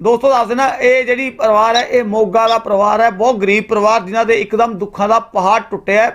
ਦੋਸਤੋ, ਦੱਸ ਦੇਣਾ ਇਹ ਜਿਹੜੀ ਪਰਿਵਾਰ ਹੈ, ਇਹ ਮੋਗਾ ਦਾ ਪਰਿਵਾਰ ਹੈ, ਬਹੁਤ ਗਰੀਬ ਪਰਿਵਾਰ, ਜਿਨ੍ਹਾਂ ਦੇ ਇੱਕਦਮ ਦੁੱਖਾਂ ਦਾ ਪਹਾੜ ਟੁੱਟਿਆ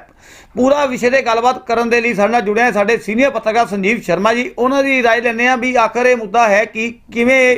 ਪੂਰਾ ਵਿਸ਼ੇ ਤੇ ਗੱਲਬਾਤ ਕਰਨ ਦੇ ਲਈ ਸਾਡੇ ਨਾਲ ਜੁੜੇ ਸਾਡੇ ਸੀਨੀਅਰ ਪੱਤਰਕਾਰ ਸੰਜੀਵ ਸ਼ਰਮਾ ਜੀ। ਉਹਨਾਂ ਦੀ ਰਾਏ ਲੈਂਦੇ ਆ ਵੀ ਆਖਰ ਇਹ ਮੁੱਦਾ ਹੈ ਕਿ ਕਿਵੇਂ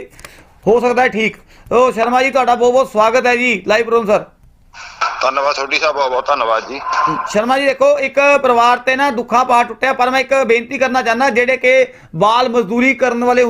ਹੋ ਸਕਦਾ ਹੈ ਠੀਕ। ਉਹ ਸ਼ਰਮਾ ਜੀ, ਤੁਹਾਡਾ ਬਹੁਤ ਬਹੁਤ ਸਵਾਗਤ ਹੈ ਜੀ ਲਾਈਵ ਪ੍ਰੋਗਰਾਮ ਸਰ ਧੰਨਵਾਦ ਤੁਹਾਡੀ ਸਾਹਿਬ ਬਹੁਤ ਬਹੁਤ ਧੰਨਵਾਦ ਜੀ। ਸ਼ਰਮਾ ਜੀ, ਦੇਖੋ, ਇੱਕ ਪਰਿਵਾਰ ਤੇ ਨਾ ਦੁੱਖਾਂ ਪਾ ਟੁੱਟਿਆ, ਪਰ ਮੈਂ ਇੱਕ ਬੇਨਤੀ ਕਰਨਾ ਚਾਹੁੰਦਾ, ਜਿਹੜੇ ਕਿ ਬਾਲ ਮਜ਼ਦੂਰੀ ਕਰਨ ਵਾਲੇ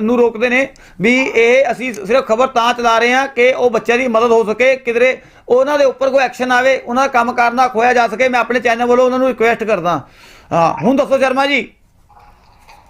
ਨੂੰ ਰੋਕਦੇ ਨੇ, ਵੀ ਇਹ ਅਸੀਂ ਸਿਰਫ ਖਬਰ ਤਾਂ ਚਲਾ ਰਹੇ ਹਾਂ ਕਿ ਉਹ ਬੱਚਿਆਂ ਦੀ ਮਦਦ ਹੋ ਸਕੇ, ਕਿਧਰੇ ਉਹਨਾਂ ਦੇ ਉੱਪਰ ਕੋਈ ਐਕਸ਼ਨ ਆਵੇ, ਉਹਨਾਂ ਦਾ ਕੰਮ ਕਰਨਾ ਖੋਇਆ ਜਾ ਸਕੇ, ਮੈਂ ਆਪਣੇ ਚੈਨਲ ਵੱਲੋਂ ਉਹਨਾਂ ਨੂੰ ਰਿਕੁਐਸਟ ਕਰਦਾ। ਹਾਂ, ਹੁਣ ਦੱਸੋ ਸ਼ਰਮਾ ਜੀ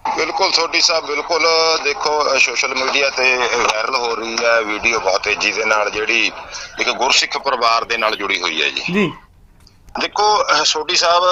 ਬਿਲਕੁਲ ਤੁਹਾਡੀ ਸਾਹਿਬ ਬਿਲਕੁਲ ਦੇਖੋ ਸੋਸ਼ਲ ਮੀਡੀਆ ਤੇ ਵਾਇਰਲ ਹੋ ਰਹੀ ਹੈ ਵੀਡੀਓ ਬਹੁਤ ਤੇਜ਼ੀ ਦੇ ਨਾਲ ਜਿਹੜੀ ਇੱਕ ਗੁਰਸਿੱਖ ਪਰਿਵਾਰ ਦੇ ਨਾਲ ਜੁੜੀ ਹੋਈ ਹੈ ਜੀ। ਜੀ। ਦੇਖੋ ਸੋਢੀ ਸਾਹਿਬ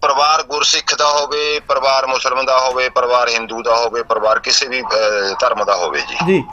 ਪਰਿਵਾਰ ਗੁਰਸਿੱਖ ਦਾ ਹੋਵੇ ਪਰਿਵਾਰ ਮੁਸਲਮਾਨ ਦਾ ਹੋਵੇ ਪਰਿਵਾਰ ਹਿੰਦੂ ਦਾ ਹੋਵੇ ਪਰਿਵਾਰ ਕਿਸੇ ਵੀ ਧਰਮ ਦਾ ਹੋਵੇ ਜੀ। ਜੀ।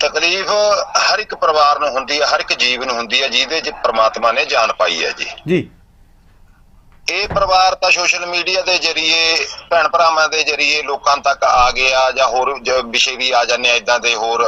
ਤਕਲੀਫ ਹਰ ਇੱਕ ਪਰਿਵਾਰ ਨੂੰ ਹੁੰਦੀ ਹੈ ਹਰ ਇੱਕ ਜੀਵ ਨੂੰ ਹੁੰਦੀ ਹੈ ਜਿਹਦੇ 'ਚ ਪ੍ਰਮਾਤਮਾ ਨੇ ਜਾਨ ਪਾਈ ਹੈ ਜੀ। ਜੀ। ਇਹ ਪਰਿਵਾਰ ਤਾਂ ਸੋਸ਼ਲ ਮੀਡੀਆ ਦੇ ਜ਼ਰੀਏ, ਭੈਣ ਭਰਾਵਾਂ ਦੇ ਜ਼ਰੀਏ ਲੋਕਾਂ ਤੱਕ ਆ ਗਿਆ ਜਾਂ ਹੋਰ ਵਿਸ਼ੇ ਵੀ ਆ ਜਾਂਦੇ ਆ ਇਦਾਂ ਦੇ ਹੋਰ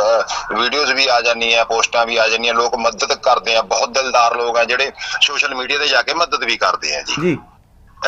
ਵੀਡੀਓਜ਼ ਵੀ ਆ ਜਾਂਦੀਆਂ, ਪੋਸਟਾਂ ਵੀ ਆ ਜਾਂਦੀਆਂ, ਲੋਕ ਮਦਦ ਕਰਦੇ ਆ, ਬਹੁਤ ਦਿਲਦਾਰ ਲੋਕ ਆ ਜਿਹੜੇ ਸੋਸ਼ਲ ਮੀਡੀਆ ਤੇ ਜਾ ਕੇ ਮਦਦ ਵੀ ਕਰਦੇ ਆ ਜੀ। ਜੀ।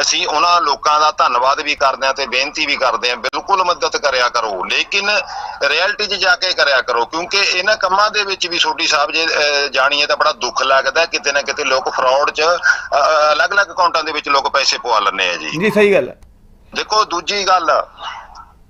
ਅਸੀਂ ਉਹਨਾਂ ਲੋਕਾਂ ਦਾ ਧੰਨਵਾਦ ਵੀ ਕਰਦੇ ਆ ਤੇ ਬੇਨਤੀ ਵੀ ਕਰਦੇ ਆ ਬਿਲਕੁਲ ਮਦਦ ਕਰਿਆ ਕਰੋ। ਲੇਕਿਨ ਰਿਐਲਿਟੀ 'ਚ ਜਾ ਕੇ ਕਰਿਆ ਕਰੋ ਕਿਉਂਕਿ ਇਹਨਾਂ ਕੰਮਾਂ ਦੇ ਵਿੱਚ ਵੀ ਛੋਟੀ ਸਾਹਿਬ ਜੇ ਜਾਣੀਏ ਤਾਂ ਬੜਾ ਦੁੱਖ ਲੱਗਦਾ ਕਿਤੇ ਨਾ ਕਿਤੇ ਲੋਕ ਫਰਾਡ 'ਚ ਅਲੱਗ-ਅਲੱਗ ਅਕਾਊਂਟਾਂ ਦੇ ਵਿੱਚ ਲੋਕ ਪੈਸੇ ਪਵਾ ਲੈਂਦੇ ਆ ਜੀ। ਜੀ ਸਹੀ ਗੱਲ ਹੈ। ਦੇਖੋ ਦੂਜੀ ਗੱਲ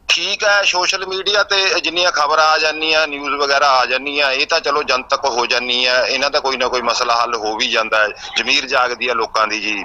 ਠੀਕ ਹੈ ਸੋਸ਼ਲ ਮੀਡੀਆ ਤੇ ਜਿੰਨੀਆਂ ਖਬਰਾਂ ਆ ਜਾਂਦੀਆਂ ਨਿਊਜ਼ ਵਗੈਰਾ ਆ ਜਾਂਦੀਆਂ, ਇਹ ਤਾਂ ਚਲੋ ਜਨਤਕ ਹੋ ਜਾਂਦੀ ਹੈ, ਇਹਨਾਂ ਦਾ ਕੋਈ ਨਾ ਕੋਈ ਮਸਲਾ ਹੱਲ ਹੋ ਵੀ ਜਾਂਦਾ ਹੈ, ਜ਼ਮੀਰ ਜਾਗਦੀ ਹੈ ਲੋਕਾਂ ਦੀ ਜੀ।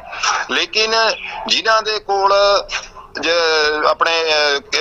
ਲੇਕਿਨ ਜਿਨ੍ਹਾਂ ਦੇ ਕੋਲ ਆਪਣੇ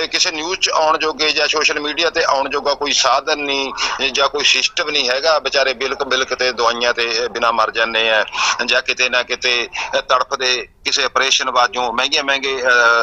ਕਿਸੇ ਨਿਊਜ਼ ਚ ਆਉਣ ਜੋਗੇ ਜਾਂ ਸੋਸ਼ਲ ਮੀਡੀਆ ਤੇ ਆਉਣ ਜੋਗਾ ਕੋਈ ਸਾਧਨ ਨਹੀਂ ਜਾਂ ਕੋਈ ਸਿਸਟਮ ਨਹੀਂ ਹੈਗਾ, ਵਿਚਾਰੇ ਬਿਲਕ ਬਿਲਕ ਤੇ ਦਵਾਈਆਂ ਤੇ ਬਿਨਾ ਮਰ ਜਾਂਦੇ ਆ ਜਾਂ ਕਿਤੇ ਨਾ ਕਿਤੇ ਤੜਫਦੇ ਕਿਸੇ ਆਪਰੇਸ਼ਨ ਬਾਜੋਂ ਮਹਿੰਗੇ ਮਹਿੰਗੇ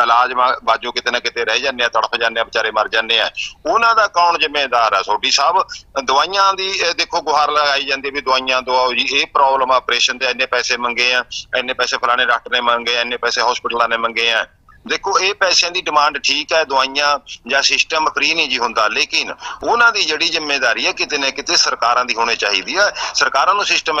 ਇਲਾਜ ਵਾ- ਬਾਜੋਂ ਕਿਤੇ ਨਾ ਕਿਤੇ ਰਹਿ ਜਾਂਦੇ ਆ, ਤੜਫ ਜਾਂਦੇ ਆ, ਵਿਚਾਰੇ ਮਰ ਜਾਂਦੇ ਆ। ਉਹਨਾਂ ਦਾ ਕੌਣ ਜ਼ਿੰਮੇਦਾਰ ਆ? ਸੋਢੀ ਸਾਹਿਬ ਦਵਾਈਆਂ ਦੀ ਦੇਖੋ ਗੁਹਾਰ ਲਗਾਈ ਜਾਂਦੀ ਵੀ ਦਵਾਈਆਂ ਦਵਾਓ ਜੀ, ਇਹ ਪ੍ਰੋਬਲਮ ਆਪਰੇਸ਼ਨ ਤੇ ਇੰਨੇ ਪੈਸੇ ਮੰਗੇ ਆ, ਇੰਨੇ ਪੈਸੇ ਫਲਾਣੇ ਡਾਕਟਰ ਨੇ ਮੰਗੇ ਆ, ਇੰਨੇ ਪੈਸੇ ਹਸਪੀਟਲਾਂ ਨੇ ਮੰਗੇ ਆ। ਦੇਖੋ, ਇਹ ਪੈਸਿਆਂ ਦੀ ਡਿਮਾਂਡ ਠੀਕ ਹੈ, ਦਵਾਈਆਂ ਜਾਂ ਸਿਸਟਮ ਫ੍ਰੀ ਨਹੀਂ ਜੀ ਹੁੰਦਾ, ਲੇਕਿਨ ਉਹਨਾਂ ਦੀ ਜਿਹੜੀ ਜ਼ਿੰਮੇਵਾਰੀ ਹੈ, ਕਿਤੇ ਨਾ ਕਿਤੇ ਸਰਕਾਰਾਂ ਦੀ ਹੋਣੀ ਚਾਹੀਦੀ ਹੈ। ਸਰਕਾਰਾਂ ਨੂੰ ਸਿਸਟਮ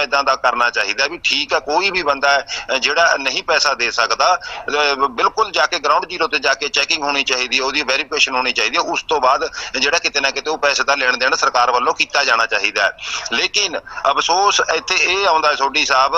ਇਦਾਂ ਦਾ ਕਰਨਾ ਚਾਹੀਦਾ ਵੀ ਠੀਕ ਹੈ, ਕੋਈ ਵੀ ਬੰਦਾ ਜਿਹੜਾ ਨਹੀਂ ਪੈਸਾ ਦੇ ਸਕਦਾ ਬਿਲਕੁਲ ਜਾ ਕੇ ਗਰਾਊਂਡ ਜ਼ੀਰੋ ਤੇ ਜਾ ਕੇ ਚੈਕਿੰਗ ਹੋਣੀ ਚਾਹੀਦੀ ਹੈ, ਉਹਦੀ ਵੈਰੀਫਿਕੇਸ਼ਨ ਹੋਣੀ ਚਾਹੀਦੀ ਹੈ, ਉਸ ਤੋਂ ਬਾਅਦ ਜਿਹੜਾ ਕਿਤੇ ਨਾ ਕਿਤੇ ਉਹ ਪੈਸੇ ਦਾ ਲੈਣ ਦੇਣ ਸਰਕਾਰ ਵੱਲੋਂ ਕੀਤਾ ਜਾਣਾ ਚਾਹੀਦਾ ਹੈ। ਲੇਕਿਨ ਅਫਸੋਸ, ਇੱਥੇ ਇਹ ਆਉਂਦਾ ਸੋਢੀ ਸਾਹਿਬ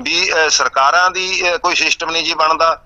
ਵੀ ਸਰਕਾਰਾਂ ਦੀ ਕੋਈ ਸਿਸਟਮ ਨਹੀਂ ਜੀ ਬਣਦਾ।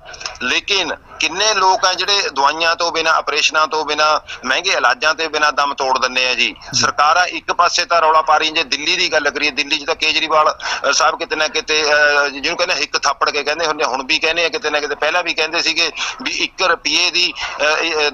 ਲੇਕਿਨ ਕਿੰਨੇ ਲੋਕ ਆ ਜਿਹੜੇ ਦਵਾਈਆਂ ਤੋਂ ਬਿਨਾ ਆਪਰੇਸ਼ਨਾਂ ਤੋਂ ਬਿਨਾ ਮਹਿੰਗੇ ਇਲਾਜਾਂ ਤੇ ਬਿਨਾ ਦਮ ਤੋੜ ਦਿੰਦੇ ਆ ਜੀ? ਸਰਕਾਰਾਂ ਇੱਕ ਪਾਸੇ ਤਾਂ ਰੌਲਾ ਪਾ ਰਹੀਆਂ ਜੇ ਦਿੱਲੀ ਦੀ ਗੱਲ ਕਰੀਏ ਦਿੱਲੀ 'ਚ ਤਾਂ ਕੇਜਰੀਵਾਲ ਸਾਹਿਬ ਕਿਤੇ ਨਾ ਕਿਤੇ ਜਿਹਨੂੰ ਕਹਿੰਦੇ ਹਿੱਕ ਥੱਪੜ ਕੇ ਕਹਿੰਦੇ ਹੁੰਦੇ ਹੁਣ ਵੀ ਕਹਿੰਦੇ ਆ ਕਿਤੇ ਨਾ ਕਿਤੇ ਪਹਿਲਾਂ ਵੀ ਕਹਿੰਦੇ ਸੀਗੇ ਵੀ 1 ਰੁਪਏ ਦੀ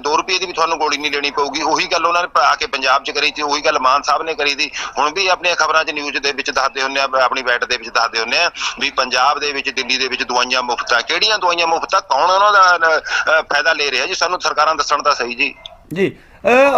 2 ਰੁਪਏ ਦੀ ਵੀ ਤੁਹਾਨੂੰ ਗੋਲੀ ਨਹੀਂ ਲੈਣੀ ਪਊਗੀ। ਉਹੀ ਗੱਲ ਉਹਨਾਂ ਨੇ ਆ ਕੇ ਪੰਜਾਬ 'ਚ ਕਰੀ ਸੀ ਉਹੀ ਗੱਲ ਮਾਨ ਸਾਹਿਬ ਨੇ ਕਰੀ ਸੀ। ਹੁਣ ਵੀ ਆਪਣੀਆਂ ਖਬਰਾਂ 'ਚ ਨਿਊਜ਼ ਦੇ ਵਿੱਚ ਦੱਸਦੇ ਹੁੰਦੇ ਆ ਆਪਣੀ ਬੈਠ ਦੇ ਵਿੱਚ ਦੱਸਦੇ ਹੁੰਦੇ ਆ ਵੀ ਪੰਜਾਬ ਦੇ ਵਿੱਚ ਦਿੱਲੀ ਦੇ ਵਿੱਚ ਦਵਾਈਆਂ ਮੁਫਤ ਆ। ਕਿਹੜੀਆਂ ਦਵਾਈਆਂ ਮੁਫਤ ਆ? ਕੌਣ ਉਹਨਾਂ ਦਾ ਫਾਇਦਾ ਲੈ ਰਿਹਾ ਜੀ, ਸਾਨੂੰ ਸਰਕਾਰਾਂ ਦੱਸਣ ਤਾਂ ਸਹੀ ਜੀ। ਜੀ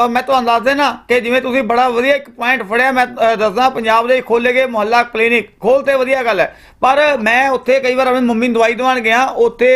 ਮੈਂ ਤੁਹਾਨੂੰ ਦੱਸ ਦੇਣਾ ਕਿ ਜਿਵੇਂ ਤੁਸੀਂ ਬੜਾ ਵਧੀਆ ਇੱਕ ਪੁਆਇੰਟ ਫੜਿਆ, ਮੈਂ ਦੱਸਦਾ ਪੰਜਾਬ ਦੇ ਖੋਲੇ ਗਏ ਮੁਹੱਲਾ ਕਲੀਨਿਕ, ਖੋਲ ਤੇ ਵਧੀਆ ਗੱਲ ਹੈ। ਪਰ ਮੈਂ ਉੱਥੇ ਕਈ ਵਾਰ ਆਪਣੀ ਮੰਮੀ ਨੂੰ ਦਵਾਈ ਦਵਾਉਣ ਗਿਆ, ਉੱਥੇ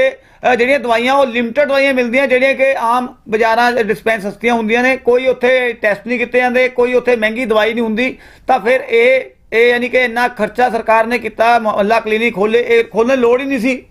ਜਿਹੜੀਆਂ ਦਵਾਈਆਂ, ਉਹ ਲਿਮਟਿਡ ਦਵਾਈਆਂ ਮਿਲਦੀਆਂ, ਜਿਹੜੀਆਂ ਕਿ ਆਮ ਬਾਜ਼ਾਰਾਂ ਡਿਸਪੈਂਸ ਸਸਤੀਆਂ ਹੁੰਦੀਆਂ ਨੇ, ਕੋਈ ਉੱਥੇ ਟੈਸਟ ਨਹੀਂ ਕੀਤੇ ਜਾਂਦੇ, ਕੋਈ ਉੱਥੇ ਮਹਿੰਗੀ ਦਵਾਈ ਨਹੀਂ ਹੁੰਦੀ, ਤਾਂ ਫਿਰ ਇਹ ਇਹ ਯਾਨੀ ਕਿ ਇੰਨਾ ਖਰਚਾ ਸਰਕਾਰ ਨੇ ਕੀਤਾ, ਮੁਹੱਲਾ ਕਲੀਨਿਕ ਖੋਲੇ, ਇਹ ਖੋਲਣ ਦੀ ਲੋੜ ਹੀ ਨਹੀਂ ਸੀ।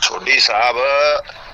ਛੋਡੀ ਸਾਹਿਬ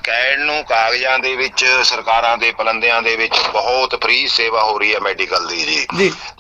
ਕਹਿਣ ਨੂੰ ਕਾਗਜ਼ਾਂ ਦੇ ਵਿੱਚ ਸਰਕਾਰਾਂ ਦੇ ਪਲੰਦਿਆਂ ਦੇ ਵਿੱਚ ਬਹੁਤ ਫ੍ਰੀ ਸੇਵਾ ਹੋ ਰਹੀ ਹੈ ਮੈਡੀਕਲ ਦੀ ਜੀ।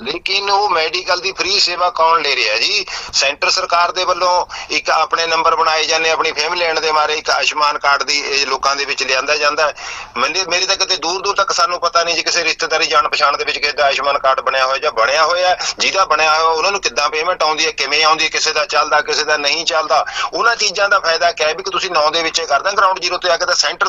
ਲੇਕਿਨ ਉਹ ਮੈਡੀਕਲ ਦੀ ਫ੍ਰੀ ਸੇਵਾ ਕੌਣ ਲੈ ਰਿਹਾ ਜੀ? ਸੈਂਟਰ ਸਰਕਾਰ ਦੇ ਵੱਲੋਂ ਇੱਕ ਆਪਣੇ ਨੰਬਰ ਬਣਾਏ ਜਾਂਦੇ ਆਪਣੀ ਫੇਮ ਲੈਣ ਦੇ ਮਾਰੇ ਇੱਕ ਆਯੁਸ਼ਮਾਨ ਕਾਰਡ ਦੀ ਇਹ ਲੋਕਾਂ ਦੇ ਵਿੱਚ ਲਿਆਂਦਾ ਜਾਂਦਾ ਮੇਰੀ ਤਾਂ ਕਿਤੇ ਦੂਰ ਦੂਰ ਤੱਕ ਸਾਨੂੰ ਪਤਾ ਨਹੀਂ ਜੀ ਕਿਸੇ ਰਿਸ਼ਤੇਦਾਰੀ ਜਾਣ ਪਛਾਣ ਦੇ ਵਿੱਚ ਕਿਸੇ ਦਾ ਆਯੁਸ਼ਮਾਨ ਕਾਰਡ ਬਣਿਆ ਹੋਇਆ ਜਾਂ ਬਣਿਆ ਹੋਇਆ। ਜਿਹਦਾ ਬਣਿਆ ਹੋਇਆ ਉਹਨਾਂ ਨੂੰ ਕਿੱਦਾਂ ਪੇਮੈਂਟ ਆਉਂਦੀ ਹੈ ਕਿਵੇਂ ਆਉਂਦੀ ਹੈ ਕਿਸੇ ਦਾ ਚੱਲਦਾ ਕਿਸੇ ਦਾ ਨਹੀਂ ਚੱਲਦਾ। ਉਹਨਾਂ ਚੀਜ਼ਾਂ ਦਾ ਫਾਇਦਾ ਕਿਆ ਹੈ ਵੀ ਕਿ ਤੁਸੀਂ 9 ਦੇ ਵਿੱਚ ਕਰਦਾ ਗਰਾਊਂਡ ਜ਼ੀਰੋ ਤੇ ਆ ਕੇ ਸੈਂਟਰ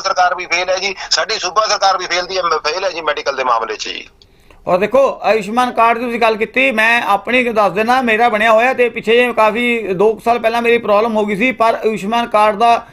ਸਰਕਾਰ ਵੀ ਫੇਲ ਹੈ ਜੀ, ਸਾਡੀ ਸੂਬਾ ਸਰਕਾਰ ਵੀ ਫੇਲ ਦੀ ਫੇਲ ਹੈ ਜੀ ਮੈਡੀਕਲ ਦੇ ਮਾਮਲੇ 'ਚ ਜੀ। ਔਰ ਦੇਖੋ, ਆਯੁਸ਼ਮਾਨ ਕਾਰਡ ਦੀ ਤੁਸੀਂ ਗੱਲ ਕੀਤੀ, ਮੈਂ ਆਪਣੀ ਦੱਸ ਦੇਣਾ ਮੇਰਾ ਬਣਿਆ ਹੋਇਆ ਤੇ ਪਿੱਛੇ ਜੇ ਕਾਫੀ 2 ਸਾਲ ਪਹਿਲਾਂ ਮੇਰੀ ਪ੍ਰੋਬਲਮ ਹੋ ਗਈ ਸੀ, ਪਰ ਆਯੁਸ਼ਮਾਨ ਕਾਰਡ ਦਾ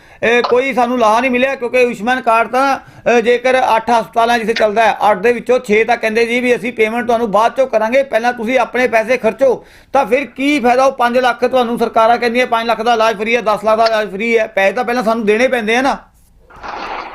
ਕੋਈ ਸਾਨੂੰ ਲਾਹਾ ਨਹੀਂ ਮਿਲਿਆ, ਕਿਉਂਕਿ ਆਯੁਸ਼ਮਾਨ ਕਾਰਡ ਤਾਂ ਜੇਕਰ 8 ਹਸਪਤਾਲਾਂ ਜਿੱਥੇ ਚੱਲਦਾ ਹੈ 8 ਦੇ ਵਿੱਚੋਂ 6 ਤਾਂ ਕਹਿੰਦੇ ਜੀ ਵੀ ਅਸੀਂ ਪੇਮੈਂਟ ਤੁਹਾਨੂੰ ਬਾਅਦ ਚੋਂ ਕਰਾਂਗੇ, ਪਹਿਲਾਂ ਤੁਸੀਂ ਆਪਣੇ ਪੈਸੇ ਖਰਚੋ, ਤਾਂ ਫਿਰ ਕੀ ਫਾਇਦਾ ਉਹ 5 ਲੱਖ ਤੁਹਾਨੂੰ ਸਰਕਾਰਾਂ ਕਹਿੰਦੀਆਂ 5 ਲੱਖ ਦਾ ਇਲਾਜ ਫ੍ਰੀ ਹੈ 10 ਲੱਖ ਦਾ ਇਲਾਜ ਫ੍ਰੀ ਹੈ, ਪੈਸੇ ਤਾਂ ਪਹਿਲਾਂ ਸਾਨੂੰ ਦੇਣੇ ਪੈਂਦੇ ਆ ਨਾ।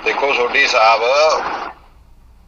ਦੇਖੋ ਛੋਟੀ ਸਾਹਿਬ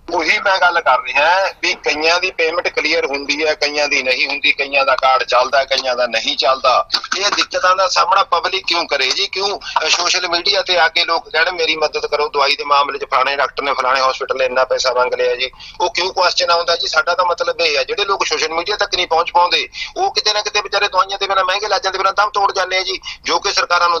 ਉਹੀ ਮੈਂ ਗੱਲ ਕਰ ਰਿਹਾ ਵੀ ਕਈਆਂ ਦੀ ਪੇਮੈਂਟ ਕਲੀਅਰ ਹੁੰਦੀ ਹੈ, ਕਈਆਂ ਦੀ ਨਹੀਂ ਹੁੰਦੀ, ਕਈਆਂ ਦਾ ਕਾਰਡ ਚੱਲਦਾ, ਕਈਆਂ ਦਾ ਨਹੀਂ ਚੱਲਦਾ। ਇਹ ਦਿੱਕਤਾਂ ਦਾ ਸਾਹਮਣਾ ਪਬਲਿਕ ਕਿਉਂ ਕਰੇ ਜੀ? ਕਿਉਂ ਸੋਸ਼ਲ ਮੀਡੀਆ ਤੇ ਆ ਕੇ ਲੋਕ ਕਹਿਣ, ਮੇਰੀ ਮਦਦ ਕਰੋ, ਦਵਾਈ ਦੇ ਮਾਮਲੇ 'ਚ ਫਲਾਣੇ ਡਾਕਟਰ ਨੇ ਫਲਾਣੇ ਹਸਪੀਟਲ ਨੇ ਇੰਨਾ ਪੈਸਾ ਮੰਗ ਲਿਆ ਜੀ। ਉਹ ਕਿਉਂ ਕੁਐਸਚਨ ਆਉਂਦਾ ਜੀ? ਸਾਡਾ ਤਾਂ ਮਤਲਬ ਇਹ ਹੈ ਜਿਹੜੇ ਲੋਕ ਸੋਸ਼ਲ ਮੀਡੀਆ ਤੱਕ ਨਹੀਂ ਪਹੁੰਚ ਪਾਉਂਦੇ, ਉਹ ਕਿਤੇ ਨਾ ਕਿਤੇ ਵਿਚਾਰੇ ਦਵਾਈਆਂ ਦੇ ਬਿਨਾਂ ਮਹਿੰਗੇ ਇਲਾਜਾਂ ਦੇ ਬਿਨਾਂ ਦਮ ਤੋੜ ਜਾਂਦੇ ਆ ਜੀ। ਜੋ ਕਿ ਸਰਕਾਰਾਂ ਨੂੰ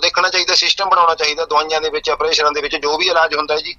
ਦੇਖਣਾ ਚਾਹੀਦਾ ਸਿਸਟਮ ਬਣਾਉਣਾ ਚਾਹੀਦਾ, ਦਵਾਈਆਂ ਦੇ ਵਿੱਚ ਆਪਰੇਸ਼ਨਾਂ ਦੇ ਵਿੱਚ ਜੋ ਵੀ ਇਲਾਜ ਹੁੰਦਾ ਹੈ ਜੀ।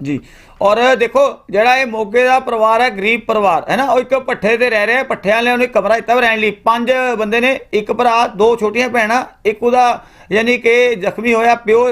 ਜੀ। ਔਰ ਦੇਖੋ, ਜਿਹੜਾ ਇਹ ਮੋਗੇ ਦਾ ਪਰਿਵਾਰ ਹੈ, ਗਰੀਬ ਪਰਿਵਾਰ, ਹੈ ਨਾ? ਉਹ ਇੱਕ ਪੱਠੇ ਤੇ ਰਹਿ ਰਿਹਾ ਪੱਠਿਆਂ ਵਾਲਿਆਂ ਨੂੰ ਕਮਰਾ ਦਿੱਤਾ ਵਾ ਰਹਿਣ ਲਈ। ਪੰਜ ਬੰਦੇ ਨੇ, ਇੱਕ ਭਰਾ, ਦੋ ਛੋਟੀਆਂ ਭੈਣਾਂ, ਇੱਕ ਉਹਦਾ ਯਾਨੀ ਕਿ ਜ਼ਖਮੀ ਹੋਇਆ ਪਿਓ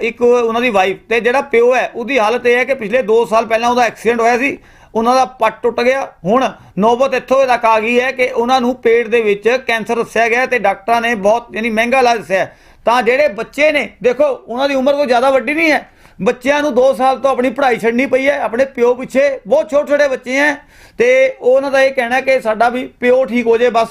ਇੱਕ ਉਹਨਾਂ ਦੀ ਵਾਈਫ ਤੇ ਜਿਹੜਾ ਪਿਓ ਹੈ, ਉਹਦੀ ਹਾਲਤ ਇਹ ਹੈ ਕਿ ਪਿਛਲੇ 2 ਸਾਲ ਪਹਿਲਾਂ ਉਹਦਾ ਐਕਸੀਡੈਂਟ ਹੋਇਆ ਸੀ, ਉਹਨਾਂ ਦਾ ਪੱਟ ਟੁੱਟ ਗਿਆ। ਹੁਣ ਨੌਬਤ ਇੱਥੋਂ ਤੱਕ ਆ ਗਈ ਹੈ ਕਿ ਉਹਨਾਂ ਨੂੰ ਪੇਟ ਦੇ ਵਿੱਚ ਕੈਂਸਰ ਦੱਸਿਆ ਗਿਆ ਤੇ ਡਾਕਟਰਾਂ ਨੇ ਬਹੁਤ ਯਾਨੀ ਮਹਿੰਗਾ ਇਲਾਜ ਦੱਸਿਆ ਤਾਂ ਜਿਹੜੇ ਬੱਚੇ ਨੇ, ਦੇਖੋ, ਉਹਨਾਂ ਦੀ ਉਮਰ ਕੋਈ ਜ਼ਿਆਦਾ ਵੱਡੀ ਨਹੀਂ ਹੈ। ਬੱਚਿਆਂ ਨੂੰ 2 ਸਾਲ ਤੋਂ ਆਪਣੀ ਪੜ੍ਹਾਈ ਛੱਡਣੀ ਪਈ ਹੈ ਆਪਣੇ ਪਿਓ ਪਿੱਛੇ ਬਹੁਤ ਛੋਟੇ ਛੋਟੇ ਬੱਚੇ ਹੈ ਤੇ ਉਹਨਾਂ ਦਾ ਇਹ ਕਹਿਣਾ ਕਿ ਸਾਡਾ ਵੀ ਪਿਓ ਠੀਕ ਹੋ ਜਾਏ ਬਸ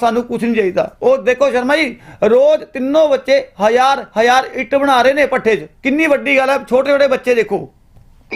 ਸਾਨੂੰ ਕੁਝ ਨਹੀਂ ਚਾਹੀਦਾ। ਉਹ ਦੇਖੋ ਸ਼ਰਮਾ ਜੀ ਰੋਜ਼ ਤਿੰਨੋਂ ਬੱਚੇ ਹਜ਼ਾਰ ਹਜ਼ਾਰ ਇੱਟ ਬਣਾ ਰਹੇ ਨੇ ਪੱਠੇ 'ਚ। ਕਿੰਨੀ ਵੱਡੀ ਗੱਲ ਹੈ ਛੋਟੇ ਛੋਟੇ ਬੱਚੇ ਦੇਖੋ।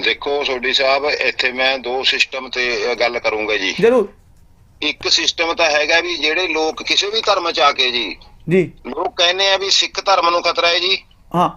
ਦੇਖੋ ਸੋਢੀ ਸਾਹਿਬ ਇੱਥੇ ਮੈਂ ਦੋ ਸਿਸਟਮ ਤੇ ਗੱਲ ਕਰੂੰਗਾ ਜੀ। ਜ਼ਰੂਰ। ਇੱਕ ਸਿਸਟਮ ਤਾਂ ਹੈਗਾ ਵੀ ਜਿਹੜੇ ਲੋਕ ਕਿਸੇ ਵੀ ਧਰਮ ਚ ਆ ਕੇ ਜੀ ਜੀ। ਲੋਕ ਕਹਿੰਦੇ ਆ ਵੀ ਸਿੱਖ ਧਰਮ ਨੂੰ ਖਤਰਾ ਹੈ ਜੀ। ਹਾਂ।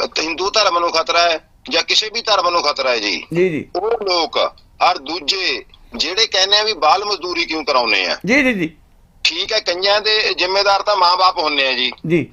ਹਿੰਦੂ ਧਰਮ ਨੂੰ ਖਤਰਾ ਹੈ ਜਾਂ ਕਿਸੇ ਵੀ ਧਰਮ ਨੂੰ ਖਤਰਾ ਹੈ ਜੀ। ਜੀ ਜੀ। ਉਹ ਲੋਕ ਔਰ ਦੂਜੇ ਜਿਹੜੇ ਕਹਿੰਦੇ ਆ ਵੀ ਬਾਲ ਮਜ਼ਦੂਰੀ ਕਿਉਂ ਕਰਾਉਨੇ ਆ? ਜੀ ਜੀ ਜੀ। ਠੀਕ ਹੈ ਕਈਆਂ ਦੇ ਜ਼ਿੰਮੇਦਾਰ ਤਾਂ ਮਾਪੇ ਹੁੰਨੇ ਆ ਜੀ। ਜੀ।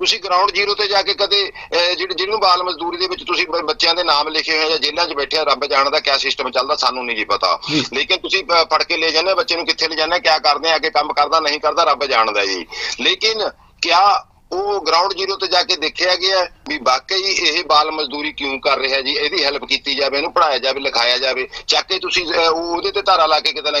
ਤੁਸੀਂ ਗਰਾਊਂਡ ਜ਼ੀਰੋ ਤੇ ਜਾ ਕੇ ਕਦੇ ਜਿਹੜੇ ਜਿਹਨੂੰ ਬਾਲ ਮਜ਼ਦੂਰੀ ਦੇ ਵਿੱਚ ਤੁਸੀਂ ਬੱਚਿਆਂ ਦੇ ਨਾਮ ਲਿਖੇ ਹੋਏ ਜਾਂ ਜੇਲ੍ਹਾਂ 'ਚ ਬੈਠੇ ਰੱਬ ਜਾਣਦਾ ਕਿਆ ਸਿਸਟਮ ਚੱਲਦਾ ਸਾਨੂੰ ਨਹੀਂ ਜੀ ਪਤਾ। ਲੇਕਿਨ ਤੁਸੀਂ ਫੜ ਕੇ ਲੈ ਜਾਂਦੇ ਬੱਚੇ ਨੂੰ ਕਿੱਥੇ ਲੈ ਜਾਂਦੇ ਕਿਆ ਕਰਦੇ ਆ ਅੱਗੇ ਕੰਮ ਕਰਦਾ ਨਹੀਂ ਕਰਦਾ ਰੱਬ ਜਾਣਦਾ ਜੀ। ਲੇਕਿਨ ਕਿਆ ਉਹ ਗਰਾਊਂਡ ਜ਼ੀਰੋ ਤੇ ਜਾ ਕੇ ਦੇਖਿਆ ਗਿਆ ਵੀ ਵਾਕਈ ਇਹ ਬਾਲ ਮਜ਼ਦੂਰੀ ਕਿਉਂ ਕਰ ਰਿਹਾ ਜੀ? ਇਹਦੀ ਹੈਲਪ ਕੀਤੀ ਜਾਵੇ, ਇਹਨੂੰ ਪੜਾਇਆ ਜਾਵੇ, ਲਿਖਾਇਆ ਜਾਵੇ। ਚੱਕ ਕੇ ਤੁਸੀਂ ਉਹਦੇ ਤੇ ਧਾਰਾ ਲਾ ਕੇ ਕਿਤੇ ਨਾ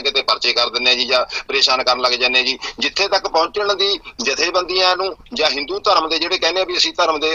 ਕਿਤੇ ਪਰਚੇ ਕਰ ਦਿੰਦੇ ਆ ਜੀ ਜਾਂ ਪਰੇਸ਼ਾਨ ਕਰਨ ਲੱਗ ਜਾਂਦੇ ਆ ਜੀ। ਜਿੱਥੇ ਤੱਕ ਪਹੁੰਚਣ ਦੀ ਜਥੇਬੰਦੀਆਂ ਨੂੰ ਜਾਂ ਹਿੰਦੂ ਧਰਮ ਦੇ ਜਿਹੜੇ ਕਹਿੰਦੇ ਆ ਵੀ ਅਸੀਂ ਧਰਮ ਦੇ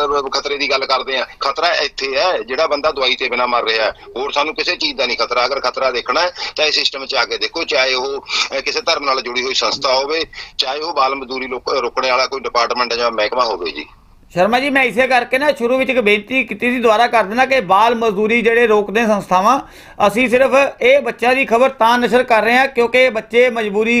ਖਤਰੇ ਦੀ ਗੱਲ ਕਰਦੇ ਆ, ਖਤਰਾ ਇੱਥੇ ਹੈ, ਜਿਹੜਾ ਬੰਦਾ ਦਵਾਈ ਤੇ ਬਿਨਾ ਮਰ ਰਿਹਾ ਹੋਰ ਸਾਨੂੰ ਕਿਸੇ ਚੀਜ਼ ਦਾ ਨਹੀਂ ਖਤਰਾ। ਅਗਰ ਖਤਰਾ ਦੇਖਣਾ ਹੈ ਤਾਂ ਇਹ ਸਿਸਟਮ 'ਚ ਆ ਕੇ ਦੇਖੋ, ਚਾਹੇ ਉਹ ਕਿਸੇ ਧਰਮ ਨਾਲ ਜੁੜੀ ਹੋਈ ਸੰਸਥਾ ਹੋਵੇ, ਚਾਹੇ ਉਹ ਬਾਲ ਮਜ਼ਦੂਰੀ ਲੋਕ- ਰੋਕਣੇ ਵਾਲਾ ਕੋਈ ਡਿਪਾਰਟਮੈਂਟ ਜਾਂ ਮਹਿਕਮਾ ਹੋਵੇ ਜੀ। ਸ਼ਰਮਾ ਜੀ, ਮੈਂ ਇਸੇ ਕਰਕੇ ਨਾ ਸ਼ੁਰੂ ਵਿੱਚ ਇੱਕ ਬੇਨਤੀ ਕੀਤੀ ਸੀ, ਦੁਬਾਰਾ ਕਰ ਦੇਣਾ ਕਿ ਬਾਲ ਮਜ਼ਦੂਰੀ ਜਿਹੜੇ ਰੋਕਦੇ ਸੰਸਥਾਵਾਂ, ਅਸੀਂ ਸਿਰਫ ਇਹ ਬੱਚਿਆਂ ਦੀ ਖਬਰ ਤਾਂ ਨਸ਼ਰ ਕਰ ਰਹੇ ਹਾਂ, ਕਿਉਂਕਿ ਇਹ ਬੱਚੇ ਮਜਬੂਰੀ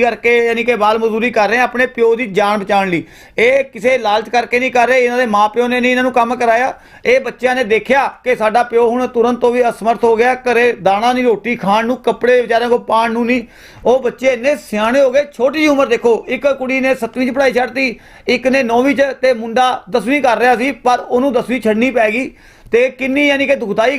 ਕਰਕੇ ਯਾਨੀ ਕਿ ਬਾਲ ਮਜ਼ਦੂਰੀ ਕਰ ਰਹੇ ਆ ਆਪਣੇ ਪਿਓ ਦੀ ਜਾਨ ਬਚਾਉਣ ਲਈ। ਇਹ ਕਿਸੇ ਲਾਲਚ ਕਰਕੇ ਨਹੀਂ ਕਰ ਰਹੇ, ਇਹਨਾਂ ਦੇ ਮਾਪਿਓ ਨੇ ਨਹੀਂ ਇਹਨਾਂ ਨੂੰ ਕੰਮ ਕਰਾਇਆ। ਇਹ ਬੱਚਿਆਂ ਨੇ ਦੇਖਿਆ ਕਿ ਸਾਡਾ ਪਿਓ ਹੁਣ ਤੁਰੰਤ ਤੋਂ ਵੀ ਅਸਮਰਥ ਹੋ ਗਿਆ, ਘਰੇ ਦਾਣਾ ਨਹੀਂ, ਰੋਟੀ ਖਾਣ ਨੂੰ, ਕੱਪੜੇ ਵਿਚਾਰਿਆਂ ਕੋ ਪਾਣ ਨੂੰ ਨਹੀਂ। ਉਹ ਬੱਚੇ ਇੰਨੇ ਸਿਆਣੇ ਹੋ ਗਏ, ਛੋਟੀ ਜਿਹੀ ਉਮਰ ਦੇਖੋ, ਇੱਕ ਕੁੜੀ ਨੇ 7ਵੀਂ ਚ ਪੜ੍ਹਾਈ ਛੱਡਤੀ ਇੱਕ ਨੇ 9ਵੀਂ ਚ ਤੇ ਮੁੰਡਾ 10ਵੀਂ ਕਰ ਰਿਹਾ ਸੀ ਪਰ ਉਹਨੂੰ 10ਵੀਂ ਛੱਡਣੀ ਪੈ ਗਈ ਤੇ ਕਿੰਨੀ ਯਾਨੀ ਕਿ ਦੁਖਦਾਈ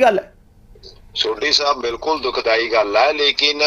ਗੱਲ ਹੈ? ਸੋਢੀ ਸਾਹਿਬ ਬਿਲਕੁਲ ਦੁਖਦਾਈ ਗੱਲ ਹੈ ਲੇਕਿਨ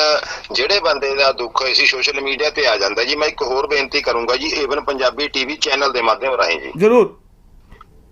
ਜਿਹੜੇ ਬੰਦੇ ਦਾ ਦੁੱਖ ਇਸੇ ਸੋਸ਼ਲ ਮੀਡੀਆ ਤੇ ਆ ਜਾਂਦਾ ਜੀ ਮੈਂ ਇੱਕ ਹੋਰ ਬੇਨਤੀ ਕਰੂੰਗਾ ਜੀ ਏਵਨ ਪੰਜਾਬੀ ਟੀਵੀ ਚੈਨਲ ਦੇ ਮਾਧਿਅਮ ਰਾਹੀਂ ਜੀ। ਜ਼ਰੂਰ।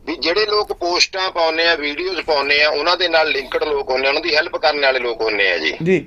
ਵੀ ਜਿਹੜੇ ਲੋਕ ਪੋਸਟਾਂ ਪਾਉਂਦੇ ਆ ਵੀਡੀਓਜ਼ ਪਾਉਂਦੇ ਆ ਉਹਨਾਂ ਦੇ ਨਾਲ ਲਿੰਕਡ ਲੋਕ ਹੁੰਦੇ ਆ ਉਹਨਾਂ ਦੀ ਹੈਲਪ ਕਰਨ ਵਾਲੇ ਲੋਕ ਹੁੰਦੇ ਆ ਜੀ। ਜੀ।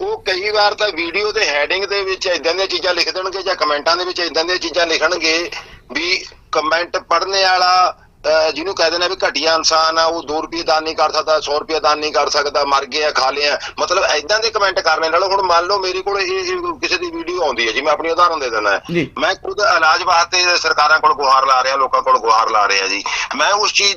ਉਹ ਕਈ ਵਾਰ ਤਾਂ ਵੀਡੀਓ ਦੇ ਹੈਡਿੰਗ ਦੇ ਵਿੱਚ ਇਦਾਂ ਦੀਆਂ ਚੀਜ਼ਾਂ ਲਿਖ ਦੇਣਗੇ ਜਾਂ ਕਮੈਂਟਾਂ ਦੇ ਵਿੱਚ ਇਦਾਂ ਦੀਆਂ ਚੀਜ਼ਾਂ ਲਿਖਣਗੇ ਵੀ ਕਮੈਂਟ ਪੜ੍ਹਨੇ ਵਾਲਾ ਜਿਹਨੂੰ ਕਹਿ ਦਿੰਦੇ ਆ ਵੀ ਘਟੀਆ ਇਨਸਾਨ ਆ ਉਹ 2 ਰੁਪਏ ਦਾਨ ਨਹੀਂ ਕਰ ਸਕਦਾ 100 ਰੁਪਏ ਦਾਨ ਨਹੀਂ ਕਰ ਸਕਦਾ ਮਰ ਗਿਆ ਖਾ ਲਿਆ ਮਤਲਬ ਇਦਾਂ ਦੇ ਕਮੈਂਟ ਕਰਨੇ ਨਾਲ ਹੁਣ ਮੰਨ ਲਓ ਮੇਰੇ ਕੋਲ ਇਹ ਕਿਸੇ ਦੀ ਵੀਡੀਓ ਆਉਂਦੀ ਹੈ ਜੀ ਮੈਂ ਆਪਣੀ ਉਦਾਹਰਨ ਦੇ ਦਿੰਦਾ। ਮੈਂ ਖੁਦ ਇਲਾਜ ਵਾਸਤੇ ਸਰਕਾਰਾਂ ਕੋਲ ਗੁਹਾਰ ਲਾ ਰਿਹਾ ਲੋਕਾਂ ਕੋਲ ਗੁਹਾਰ ਲਾ ਰਿਹਾ ਜੀ। ਮੈਂ ਉਸ ਚੀਜ਼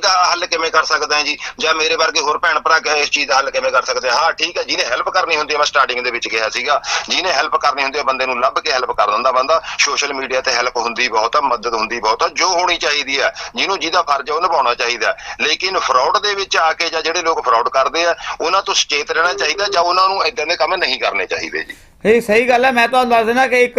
ਦਾ ਹੱਲ ਕਿਵੇਂ ਕਰ ਸਕਦਾ ਜੀ? ਜਾਂ ਮੇਰੇ ਵਰਗੇ ਹੋਰ ਭੈਣ ਭਰਾ ਇਸ ਚੀਜ਼ ਦਾ ਹੱਲ ਕਿਵੇਂ ਕਰ ਸਕਦੇ? ਹਾਂ ਠੀਕ ਹੈ ਜਿਹਨੇ ਹੈਲਪ ਕਰਨੀ ਹੁੰਦੀ ਹੈ ਮੈਂ ਸਟਾਰਟਿੰਗ ਦੇ ਵਿੱਚ ਕਿਹਾ ਸੀਗਾ। ਜਿਹਨੇ ਹੈਲਪ ਕਰਨੀ ਹੁੰਦੀ ਹੈ ਬੰਦੇ ਨੂੰ ਲੱਭ ਕੇ ਹੈਲਪ ਕਰ ਦਿੰਦਾ ਬੰਦਾ। ਸੋਸ਼ਲ ਮੀਡੀਆ ਤੇ ਹੈਲਪ ਹੁੰਦੀ ਬਹੁਤ ਆ ਮਦਦ ਹੁੰਦੀ ਬਹੁਤ ਆ ਜੋ ਹੋਣੀ ਚਾਹੀਦੀ ਹੈ ਜਿਹਨੂੰ ਜਿਹਦਾ ਫਰਜ਼ ਉਹ ਨਿਭਾਉਣਾ ਚਾਹੀਦਾ ਲੇਕਿਨ ਫਰਾਡ ਦੇ ਵਿੱਚ ਆ ਕੇ ਜਾਂ ਜਿਹੜੇ ਲੋਕ ਫਰਾਡ ਕਰਦੇ ਆ, ਉਹਨਾਂ ਤੋਂ ਸੁਚੇਤ ਰਹਿਣਾ ਚਾਹੀਦਾ ਜਾਂ ਉਹਨਾਂ ਨੂੰ ਇਦਾਂ ਦੇ ਕੰਮ ਨਹੀਂ ਕਰਨੇ ਚਾਹੀਦੇ ਜੀ। ਇਹ ਸਹੀ ਗੱਲ ਹੈ। ਮੈਂ ਤੁਹਾਨੂੰ ਦੱਸ ਦੇਣਾ ਕਿ ਇੱਕ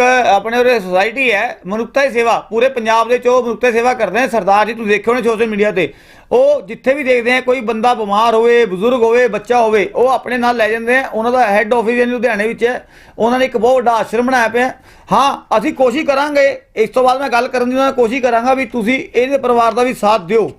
ਆਪਣੇ ਉਰੇ ਸੁਸਾਇਟੀ ਹੈ, ਮਨੁੱਖਤਾ ਦੀ ਸੇਵਾ। ਪੂਰੇ ਪੰਜਾਬ ਦੇ ਚੋ ਮਨੁੱਖਤਾ ਸੇਵਾ ਕਰਦੇ ਨੇ। ਸਰਦਾਰ ਜੀ, ਤੁਸੀਂ ਦੇਖਿਓ ਨੇ ਸੋਸ਼ਲ ਮੀਡੀਆ ਤੇ। ਉਹ ਜਿੱਥੇ ਵੀ ਦੇਖਦੇ ਆ ਕੋਈ ਬੰਦਾ ਬਿਮਾਰ ਹੋਵੇ ਬਜ਼ੁਰਗ ਹੋਵੇ ਬੱਚਾ ਹੋਵੇ ਉਹ ਆਪਣੇ ਨਾਲ ਲੈ ਜਾਂਦੇ ਆ। ਉਹਨਾਂ ਦਾ ਹੈੱਡ ਆਫਿਸ ਯਾਨੀ ਲੁਧਿਆਣੇ ਵਿੱਚ ਹੈ। ਉਹਨਾਂ ਨੇ ਇੱਕ ਬਹੁਤ ਵੱਡਾ ਆਸ਼ਰਮ ਬਣਾਇਆ ਪਿਆ। ਹੈ। ਹਾਂ ਅਸੀਂ ਕੋਸ਼ਿਸ਼ ਕਰਾਂਗੇ ਇਸ ਤੋਂ ਬਾਅਦ ਮੈਂ ਗੱਲ ਕਰਨ ਦੀ ਉਹਨਾਂ ਨਾਲ ਕੋਸ਼ਿਸ਼ ਕਰਾਂਗਾ ਵੀ ਤੁਸੀਂ ਇਹਦੇ ਪਰਿਵਾਰ ਦਾ ਵੀ ਸਾਥ ਦਿਓ।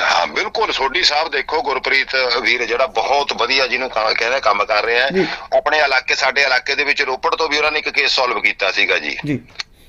ਹਾਂ ਬਿਲਕੁਲ ਸੋਢੀ ਸਾਹਿਬ ਦੇਖੋ ਗੁਰਪ੍ਰੀਤ ਵੀਰ ਜਿਹੜਾ ਬਹੁਤ ਵਧੀਆ ਜਿਹਨੂੰ ਕਹਿੰਦੇ ਕੰਮ ਕਰ ਰਿਹਾ। ਹੈ। ਆਪਣੇ ਇਲਾਕੇ ਸਾਡੇ ਇਲਾਕੇ ਦੇ ਵਿੱਚ ਰੋਪੜ ਤੋਂ ਵੀ ਉਹਨਾਂ ਨੇ ਇੱਕ ਕੇਸ ਸੋਲਵ ਕੀਤਾ ਸੀਗਾ ਜੀ। ਜੀ।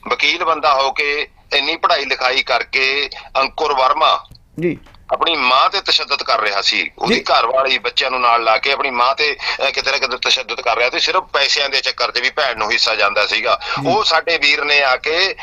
ਵਕੀਲ ਬੰਦਾ ਹੋ ਕੇ ਇੰਨੀ ਪੜ੍ਹਾਈ ਲਿਖਾਈ ਕਰਕੇ ਅੰਕੁਰ ਵਰਮਾ ਜੀ। ਆਪਣੀ ਮਾਂ ਤੇ ਤਸ਼ੱਦਦ ਕਰ ਰਿਹਾ ਸੀ। ਉਹਦੀ। ਘਰ ਵਾਲੀ ਬੱਚਿਆਂ ਨੂੰ ਨਾਲ ਲਾ ਕੇ ਆਪਣੀ ਮਾਂ ਤੇ ਕਿਤੇ ਨਾ ਕਿਤੇ ਤਸ਼ੱਦਦ ਕਰ ਰਿਹਾ ਤੇ ਸਿਰਫ ਪੈਸਿਆਂ ਦੇ ਚੱਕਰ 'ਚ ਵੀ ਭੈਣ ਨੂੰ ਹਿੱਸਾ ਜਾਂਦਾ ਸੀਗਾ। ਉਹ ਸਾਡੇ ਵੀਰ ਨੇ ਆ ਕੇ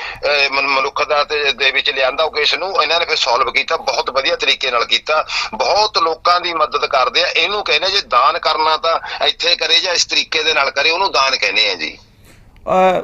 ਮਨੁੱਖਤਾ ਤੇ ਦੇ ਵਿੱਚ ਲਿਆਂਦਾ ਉਹ ਕੇਸ ਨੂੰ। ਇਹਨਾਂ ਨੇ ਫਿਰ ਸੋਲਵ ਕੀਤਾ ਬਹੁਤ ਵਧੀਆ ਤਰੀਕੇ ਨਾਲ ਕੀਤਾ। ਬਹੁਤ ਲੋਕਾਂ ਦੀ ਮਦਦ ਕਰਦੇ ਆ। ਇਹਨੂੰ ਕਹਿੰਦੇ ਜੇ ਦਾਨ ਕਰਨਾ ਤਾਂ ਇੱਥੇ ਕਰੇ ਜਾਂ ਇਸ ਤਰੀਕੇ ਦੇ ਨਾਲ ਕਰੇ ਉਹਨੂੰ ਦਾਨ ਕਹਿੰਦੇ ਆ ਜੀ।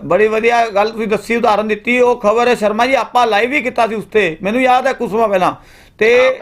ਬੜੀ ਵਧੀਆ ਗੱਲ ਤੁਸੀਂ ਦੱਸੀ ਉਦਾਹਰਨ ਦਿੱਤੀ। ਉਹ ਖਬਰ ਸ਼ਰਮਾ ਜੀ ਆਪਾਂ ਲਾਈਵ ਵੀ ਕੀਤਾ ਸੀ ਉਸ ਤੇ ਮੈਨੂੰ ਯਾਦ ਹੈ ਕੁਝ ਸਮਾਂ ਪਹਿਲਾਂ। ਤੇ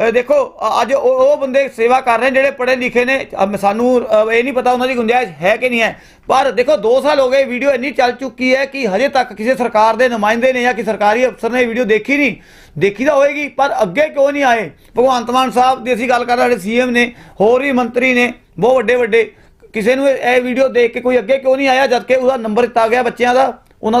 ਦੇਖੋ ਅੱਜ ਉਹ ਬੰਦੇ ਸੇਵਾ ਕਰ ਰਹੇ ਜਿਹੜੇ ਪੜ੍ਹੇ ਲਿਖੇ ਨੇ। ਸਾਨੂੰ ਇਹ ਨਹੀਂ ਪਤਾ ਉਹਨਾਂ ਦੀ ਗੁੰਜਾਇਸ਼ ਹੈ ਕਿ ਨਹੀਂ ਹੈ। ਪਰ ਦੇਖੋ 2 ਸਾਲ ਹੋ ਗਏ ਵੀਡੀਓ ਇੰਨੀ ਚੱਲ ਚੁੱਕੀ ਹੈ ਕਿ ਹਜੇ ਤੱਕ ਕਿਸੇ ਸਰਕਾਰ ਦੇ ਨੁਮਾਇੰਦੇ ਨੇ ਜਾਂ ਕਿ ਸਰਕਾਰੀ ਅਫਸਰ ਨੇ ਵੀਡੀਓ ਦੇਖੀ ਨਹੀਂ। ਦੇਖੀ ਤਾਂ ਹੋਏਗੀ ਪਰ ਅੱਗੇ ਕਿਉਂ ਨਹੀਂ ਆਏ? ਭਗਵੰਤ ਮਾਨ ਸਾਹਿਬ ਦੀ ਅਸੀਂ ਗੱਲ ਕਰ ਰਹੇ ਸੀਐਮ ਨੇ ਹੋਰ ਵੀ ਮੰਤਰੀ ਨੇ ਬਹੁਤ ਵੱਡੇ ਵੱਡੇ ਕਿਸੇ ਨੂੰ ਇਹ ਵੀਡੀਓ ਦੇਖ ਕੇ ਕੋਈ ਅੱਗੇ ਕਿਉਂ ਨਹੀਂ ਆਇਆ ਜਦ ਕਿ ਉਹਦਾ ਨੰਬਰ ਦਿੱਤਾ ਗਿਆ ਬੱਚਿਆਂ ਦਾ, ਉਹਨਾਂ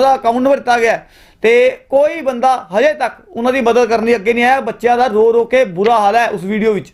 ਦਾ ਅਕਾਊਂਟ ਨੰਬਰ ਦਿੱਤਾ ਗਿਆ। ਤੇ ਕੋਈ ਬੰਦਾ ਹਜੇ ਤੱਕ ਉਹਨਾਂ ਦੀ ਮਦਦ ਕਰਨ ਲਈ ਅੱਗੇ ਨਹੀਂ ਆਇਆ, ਬੱਚਿਆਂ ਦਾ ਰੋ ਰੋ ਕੇ ਬੁਰਾ ਹਾਲ ਹੈ ਉਸ ਵੀਡੀਓ ਵਿੱਚ।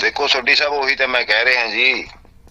ਦੇਖੋ, ਸੋਢੀ ਸਾਹਿਬ, ਉਹੀ ਤਾਂ ਮੈਂ ਕਹਿ ਰਿਹਾ ਜੀ।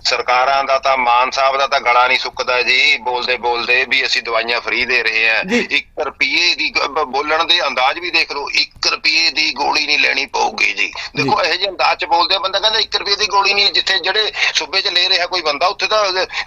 ਸਰਕਾਰਾਂ ਦਾ ਤਾਂ ਮਾਨ ਸਾਹਿਬ ਦਾ ਤਾਂ ਗਲਾ ਨਹੀਂ ਸੁੱਕਦਾ ਜੀ ਬੋਲਦੇ ਬੋਲਦੇ ਵੀ ਅਸੀਂ ਦਵਾਈਆਂ ਫ੍ਰੀ ਦੇ ਰਹੇ ਆ ਜੀ। 1 ਰੁਪਏ ਦੀ ਬੋਲਣ ਦੇ ਅੰਦਾਜ਼ ਵੀ ਦੇਖ ਲਓ 1 ਰੁਪਏ ਦੀ ਗੋਲੀ ਨਹੀਂ ਲੈਣੀ ਪਊਗੀ ਜੀ। ਦੇਖੋ ਇਹੋ ਜਿਹੇ ਅੰਦਾਜ਼ ਚ ਬੋਲਦੇ ਬੰਦਾ ਕਹਿੰਦਾ 1 ਰੁਪਏ ਦੀ ਗੋਲੀ ਨਹੀਂ ਜਿੱਥੇ ਜਿਹੜੇ ਸੂਬੇ ਚ ਲੈ ਰਿਹਾ ਕੋਈ ਬੰਦਾ ਉੱਥੇ ਤਾਂ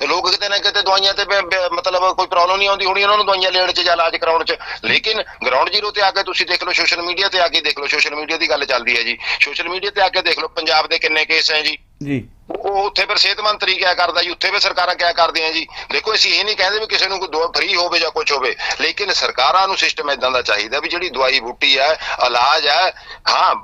ਲੋਕ ਕਿਤੇ ਨਾ ਕਿਤੇ ਦਵਾਈਆਂ ਤੇ ਮਤਲਬ ਕੋਈ ਪ੍ਰੋਬਲਮ ਨਹੀਂ ਆਉਂਦੀ ਹੋਣੀ ਉਹਨਾਂ ਨੂੰ ਦਵਾਈਆਂ ਲੈਣ ਚ ਜਾਂ ਇਲਾਜ ਕਰਾਉਣ ਚ। ਲੇਕਿਨ ਗਰਾਊਂਡ ਜ਼ੀਰੋ ਤੇ ਆ ਕੇ ਤੁਸੀਂ ਦੇਖ ਲਓ ਸੋਸ਼ਲ ਮੀਡੀਆ ਤੇ ਆ ਕੇ ਦੇਖ ਲਓ ਸੋਸ਼ਲ ਮੀਡੀਆ ਦੀ ਗੱਲ ਚੱਲਦੀ ਹੈ ਜੀ। ਸੋਸ਼ਲ ਮੀਡੀਆ ਤੇ ਆ ਕੇ ਦੇਖ ਲਓ ਪੰਜਾਬ ਦੇ ਕਿੰਨੇ ਕੇਸ ਹੈ ਜੀ। ਜੀ। ਉਹ ਉੱਥੇ ਫਿਰ ਸਿਹਤ ਮੰਤਰੀ ਕਿਆ ਕਰਦਾ ਜੀ? ਉੱਥੇ ਵੀ ਸਰਕਾਰਾਂ ਕਿਆ ਕਰਦੀਆਂ ਜੀ? ਦੇਖੋ, ਅਸੀਂ ਇਹ ਨਹੀਂ ਕਹਿੰਦੇ ਵੀ ਕਿਸੇ ਨੂੰ ਕੋਈ ਫ੍ਰੀ ਹੋਵੇ ਜਾਂ ਕੁਝ ਹੋਵੇ, ਲੇਕਿਨ ਸਰਕਾਰਾਂ ਨੂੰ ਸਿਸਟਮ ਇਦਾਂ ਦਾ ਚਾਹੀਦਾ ਵੀ ਜਿਹੜੀ ਦਵਾਈ ਬੂਟੀ ਹੈ, ਇਲਾਜ ਹੈ, ਹਾਂ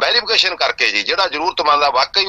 ਵੈਰੀਫਿਕੇਸ਼ਨ ਕਰਕੇ ਜੀ, ਜਿਹੜਾ ਜ਼ਰੂਰਤਮੰਦ ਆ, ਵਾਕਈ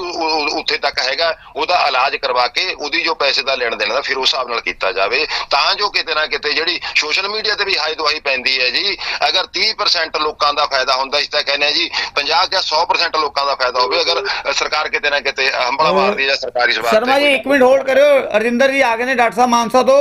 ਉੱਥੇ ਤੱਕ ਹੈਗਾ, ਉਹਦਾ ਇਲਾਜ ਕਰਵਾ ਕੇ ਉਹਦੀ ਜੋ ਪੈਸੇ ਦਾ ਲੈਣ ਦੇਣ ਦਾ ਫਿਰ ਉਸ ਹਿਸਾਬ ਨਾਲ ਕੀਤਾ ਜਾਵੇ। ਤਾਂ ਜੋ ਕਿਤੇ ਨਾ ਕਿਤੇ ਜਿਹੜੀ ਸੋਸ਼ਲ ਮੀਡੀਆ ਤੇ ਵੀ ਹਾਈ ਦਵਾਈ ਪੈਂਦੀ ਹੈ ਜੀ, ਅਗਰ 30% ਲੋਕਾਂ ਦਾ ਫਾਇਦਾ ਹੁੰਦਾ, ਇਸ ਤਾਂ ਕਹਿੰਦੇ ਆ ਜੀ 50 ਜਾਂ 100% ਲੋਕਾਂ ਦਾ ਫਾਇਦਾ ਹੋਵੇ, ਅਗਰ ਸਰਕਾਰ ਕਿਤੇ ਨਾ ਕਿਤੇ ਹੰਬਲਾ ਮਾਰਦੀ ਹੈ ਜਾਂ ਸਰਕਾਰੀ ਸਵਾਰਥ ਸ਼ਰਮਾ ਜੀ ਇੱਕ ਮਿੰਟ ਹੋਲਡ ਕਰਿਓ। ਅਰਜਿੰਦਰ ਜੀ ਆ ਗਏ ਨੇ ਡਾਕਟਰ ਸਾਹਿਬ ਮਾਨਸਾ ਤੋਂ।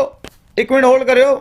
ਇੱਕ ਮਿੰਟ ਹੋਲਡ ਕਰਿਓ।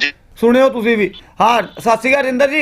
ਜੀ। ਸੁਣਿਓ ਤੁਸੀਂ ਵੀ। ਹਾਂ ਸਤਿ ਸ਼੍ਰੀ ਅਕਾਲ ਰਿੰਦਰ ਜੀ।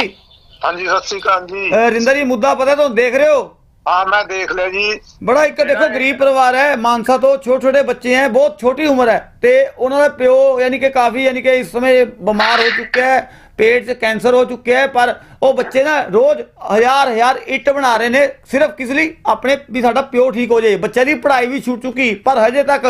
ਹਾਂਜੀ ਸਤਿ ਸ੍ਰੀ ਅਕਾਲ ਜੀ। ਰਿੰਦਰ ਜੀ ਮੁੱਦਾ ਪਤਾ ਤੁਹਾਨੂੰ ਦੇਖ ਰਹੇ ਹੋ? ਹਾਂ ਮੈਂ ਦੇਖ ਲਿਆ ਜੀ। ਬੜਾ ਇੱਕ ਦੇਖੋ ਗਰੀਬ ਪਰਿਵਾਰ ਹੈ ਮਾਨਸਾ ਤੋਂ ਛੋਟੇ ਛੋਟੇ ਬੱਚੇ ਹੈ ਬਹੁਤ ਛੋਟੀ ਉਮਰ ਹੈ ਤੇ ਉਹਨਾਂ ਦਾ ਪਿਓ ਯਾਨੀ ਕਿ ਕਾਫੀ ਯਾਨੀ ਕਿ ਇਸ ਸਮੇਂ ਬਿਮਾਰ ਹੋ ਚੁੱਕਿਆ ਹੈ। ਪੇਟ 'ਚ ਕੈਂਸਰ ਹੋ ਚੁੱਕਿਆ ਹੈ ਪਰ ਉਹ ਬੱਚੇ ਨਾ ਰੋਜ਼ ਹਜ਼ਾਰ ਹਜ਼ਾਰ ਇੱਟ ਬਣਾ ਰਹੇ ਨੇ ਸਿਰਫ ਕਿਸ ਲਈ? ਆਪਣੇ ਵੀ ਸਾਡਾ ਪਿਓ ਠੀਕ ਹੋ ਜਾਏ। ਬੱਚੇ ਦੀ ਪੜ੍ਹਾਈ ਵੀ ਛੁੱਟ ਚੁੱਕੀ ਪਰ ਹਜੇ ਤੱਕ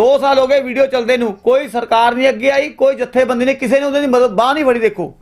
2 ਸਾਲ ਹੋ ਗਏ ਵੀਡੀਓ ਚੱਲਦੇ ਨੂੰ। ਕੋਈ ਸਰਕਾਰ ਨਹੀਂ ਅੱਗੇ ਆਈ ਕੋਈ ਜਥੇਬੰਦੀ ਨੇ ਕਿਸੇ ਨੇ ਉਹਦੀ ਮਦਦ ਬਾਹ ਨਹੀਂ ਫੜੀ ਦੇਖੋ।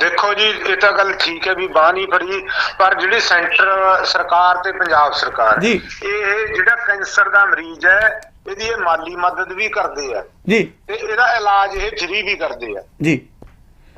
ਦੇਖੋ ਜੀ ਇਹ ਤਾਂ ਗੱਲ ਠੀਕ ਹੈ ਵੀ ਬਾਹ ਨਹੀਂ ਫੜੀ ਪਰ ਜਿਹੜੀ ਸੈਂਟਰ ਸਰਕਾਰ ਤੇ ਪੰਜਾਬ ਸਰਕਾਰ ਜੀ। ਇਹ ਜਿਹੜਾ ਕੈਂਸਰ ਦਾ ਮਰੀਜ਼ ਹੈ ਇਹਦੀ ਇਹ ਮਾਲੀ ਮਦਦ ਵੀ ਕਰਦੇ ਆ। ਜੀ। ਤੇ ਇਹਦਾ ਇਲਾਜ ਇਹ ਫ੍ਰੀ ਵੀ ਕਰਦੇ ਆ। ਜੀ।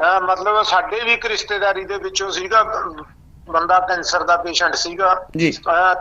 ਮਤਲਬ ਸਾਡੇ ਵੀ ਇੱਕ ਰਿਸ਼ਤੇਦਾਰੀ ਦੇ ਵਿੱਚੋਂ ਸੀਗਾ ਬੰਦਾ ਕੈਂਸਰ ਦਾ ਪੇਸ਼ੈਂਟ ਸੀਗਾ।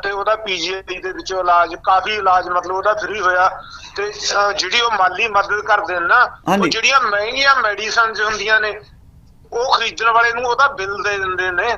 ਤੇ ਉਹਦਾ ਪੀਜੀਆਈ ਦੇ ਵਿੱਚੋਂ ਇਲਾਜ ਕਾਫੀ ਇਲਾਜ ਮਤਲਬ ਉਹਦਾ ਫ੍ਰੀ ਹੋਇਆ। ਤੇ ਜਿਹੜੀ ਉਹ ਮਾਲੀ ਮਦਦ ਕਰਦੇ ਨੇ ਨਾ। ਉਹ ਜਿਹੜੀਆਂ ਮਹਿੰਗੀਆਂ ਮੈਡੀਸਨਸ ਹੁੰਦੀਆਂ ਨੇ ਉਹ ਖਰੀਦਣ ਵਾਲੇ ਨੂੰ ਉਹਦਾ ਬਿੱਲ ਦੇ ਦਿੰਦੇ ਨੇ।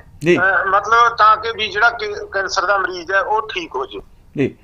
ਮਤਲਬ ਤਾਂ ਕਿ ਵੀ ਜਿਹੜਾ ਕੈਂਸਰ ਦਾ ਮਰੀਜ਼ ਹੈ ਉਹ ਠੀਕ ਹੋ ਜਾਵੇ ਜੀ।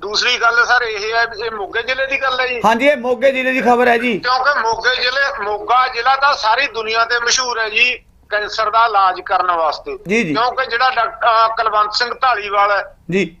ਦੂਸਰੀ ਗੱਲ ਸਰ ਇਹ ਹੈ ਵੀ ਇਹ ਮੋਗੇ ਜ਼ਿਲ੍ਹੇ ਦੀ ਗੱਲ ਹੈ ਜੀ। ਹਾਂਜੀ ਇਹ ਮੋਗੇ ਜ਼ਿਲ੍ਹੇ ਦੀ ਖਬਰ ਹੈ ਜੀ। ਕਿਉਂਕਿ ਮੋਗੇ ਜ਼ਿਲ੍ਹੇ ਮੋਗਾ ਜ਼ਿਲ੍ਹਾ ਤਾਂ ਸਾਰੀ ਦੁਨੀਆ ਤੇ ਮਸ਼ਹੂਰ ਹੈ ਜੀ ਕੈਂਸਰ ਦਾ ਇਲਾਜ ਕਰਨ ਵਾਸਤੇ। ਜੀ, ਜੀ। ਕਿਉਂਕਿ ਜਿਹੜਾ ਡਾਕਟਰ ਕੁਲਵੰਤ ਸਿੰਘ ਢਾਲੀਵਾਲ ਹੈ ਜੀ।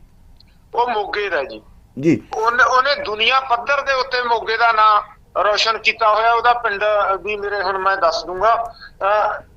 ਉਹ ਮੋਗੇ ਦਾ ਜੀ। ਜੀ। ਉਹਨੇ ਦੁਨੀਆ ਪੱਧਰ ਦੇ ਉੱਤੇ ਮੋਗੇ ਦਾ ਨਾਂ ਰੋਸ਼ਨ ਕੀਤਾ ਹੋਇਆ ਉਹਦਾ ਪਿੰਡ ਵੀ ਮੇਰੇ ਹੁਣ ਮੈਂ ਦੱਸ ਦੂੰਗਾ।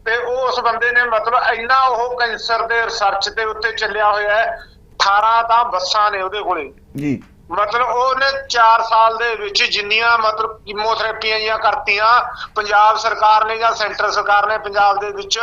ਤੇ ਉਹ ਉਸ ਬੰਦੇ ਨੇ ਮਤਲਬ ਇੰਨਾ ਉਹ ਕੈਂਸਰ ਦੇ ਰਿਸਰਚ ਦੇ ਉੱਤੇ ਚੱਲਿਆ ਹੋਇਆ ਹੈ 18 ਤਾਂ ਬੱਸਾਂ ਨੇ ਉਹਦੇ ਕੋਲੇ। ਜੀ। ਮਤਲਬ ਉਹਨੇ 4 ਸਾਲ ਦੇ ਵਿੱਚ ਜਿੰਨੀਆਂ ਮਤਲਬ ਕੀਮੋਥੈਰੇਪੀਆਂ ਜਾਂ ਕਰਤੀਆਂ ਪੰਜਾਬ ਸਰਕਾਰ ਨੇ ਜਾਂ ਸੈਂਟਰ ਸਰਕਾਰ ਨੇ ਪੰਜਾਬ ਦੇ ਵਿੱਚ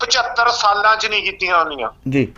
75 ਸਾਲਾਂ 'ਚ ਨਹੀਂ ਕੀਤੀਆਂ ਹੁੰਦੀਆਂ। ਜੀ।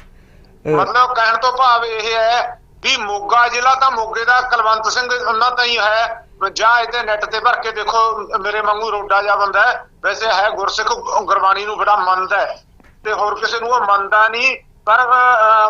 ਮਤਲਬ ਕਹਿਣ ਤੋਂ ਭਾਵ ਇਹ ਹੈ ਵੀ ਮੋਗਾ ਜ਼ਿਲ੍ਹਾ ਤਾਂ ਮੋਗੇ ਦਾ ਕੁਲਵੰਤ ਸਿੰਘ ਉਹਨਾਂ ਤਾਂ ਹੀ ਹੈ। ਜਾਂ ਇਹਦੇ ਨੈਟ ਤੇ ਭਰ ਕੇ ਦੇਖੋ ਮੇਰੇ ਵਾਂਗੂ ਰੋਡਾ ਜਾ ਬੰਦਾ ਵੈਸੇ ਹੈ ਗੁਰਸਿੱਖ ਗੁਰਬਾਣੀ ਨੂੰ ਬੜਾ ਮੰਨਦਾ ਹੈ। ਤੇ ਹੋਰ ਕਿਸੇ ਨੂੰ ਉਹ ਮੰਨਦਾ ਨਹੀਂ। ਪਰ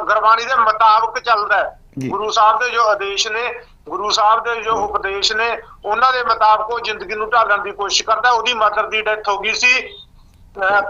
ਗੁਰਬਾਣੀ ਦੇ ਮੁਤਾਬਕ ਚੱਲਦਾ ਹੈ। ਗੁਰੂ ਸਾਹਿਬ ਦੇ ਜੋ ਆਦੇਸ਼ ਨੇ ਗੁਰੂ ਸਾਹਿਬ ਦੇ ਜੋ ਉਪਦੇਸ਼ ਨੇ ਉਹਨਾਂ ਦੇ ਮੁਤਾਬਕ ਉਹ ਜ਼ਿੰਦਗੀ ਨੂੰ ਢਾਲਣ ਦੀ ਕੋਸ਼ਿਸ਼ ਕਰਦਾ ਉਹਦੀ ਮਦਰ ਦੀ ਡੈਥ ਹੋ ਗਈ ਸੀ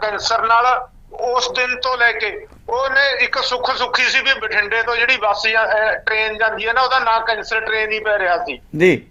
ਕੈਂਸਰ ਨਾਲ। ਉਸ ਦਿਨ ਤੋਂ ਲੈ ਕੇ ਉਹਨੇ ਇੱਕ ਸੁੱਖ ਸੁੱਖੀ ਸੀ ਵੀ ਬਠਿੰਡੇ ਤੋਂ ਜਿਹੜੀ ਬੱਸ ਜਾਂ ਟ੍ਰੇਨ ਜਾਂਦੀ ਹੈ ਨਾ ਉਹਦਾ ਨਾਂ ਕੈਂਸਰ ਟ੍ਰੇਨ ਹੀ ਪੈ ਰਿਹਾ ਸੀ। ਜੀ।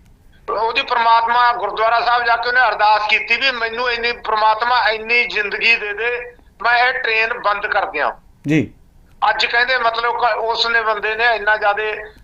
ਉਹਦੀ ਪ੍ਰਮਾਤਮਾ ਗੁਰਦੁਆਰਾ ਸਾਹਿਬ ਜਾ ਕੇ ਉਹਨੇ ਅਰਦਾਸ ਕੀਤੀ ਵੀ ਮੈਨੂੰ ਇੰਨੀ ਪ੍ਰਮਾਤਮਾ ਇੰਨੀ ਜ਼ਿੰਦਗੀ ਦੇ ਦੇ ਮੈਂ ਇਹ ਟ੍ਰੇਨ ਬੰਦ ਕਰ ਦਿਆਂ। ਜੀ। ਅੱਜ ਕਹਿੰਦੇ ਮਤਲਬ ਉਸ ਨੇ ਬੰਦੇ ਨੇ ਇੰਨਾ ਜ਼ਿਆਦਾ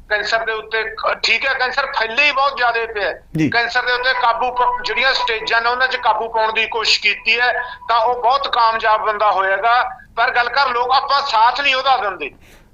ਕੈਂਸਰ ਦੇ ਉੱਤੇ ਠੀਕ ਹੈ ਕੈਂਸਰ ਫੈਲੇ ਹੀ ਬਹੁਤ ਜ਼ਿਆਦਾ ਪਿਆ। ਕੈਂਸਰ ਦੇ ਉੱਤੇ ਕਾਬੂ ਜਿਹੜੀਆਂ ਸਟੇਜਾਂ ਨੇ ਉਹਨਾਂ 'ਚ ਕਾਬੂ ਪਾਉਣ ਦੀ ਕੋਸ਼ਿਸ਼ ਕੀਤੀ ਹੈ ਤਾਂ ਉਹ ਬਹੁਤ ਕਾਮਯਾਬ ਬੰਦਾ ਹੋਏਗਾ। ਪਰ ਗੱਲ ਕਰ ਲੋਕ ਆਪਾਂ ਸਾਥ ਨਹੀਂ ਉਹਦਾ ਦਿੰਦੇ।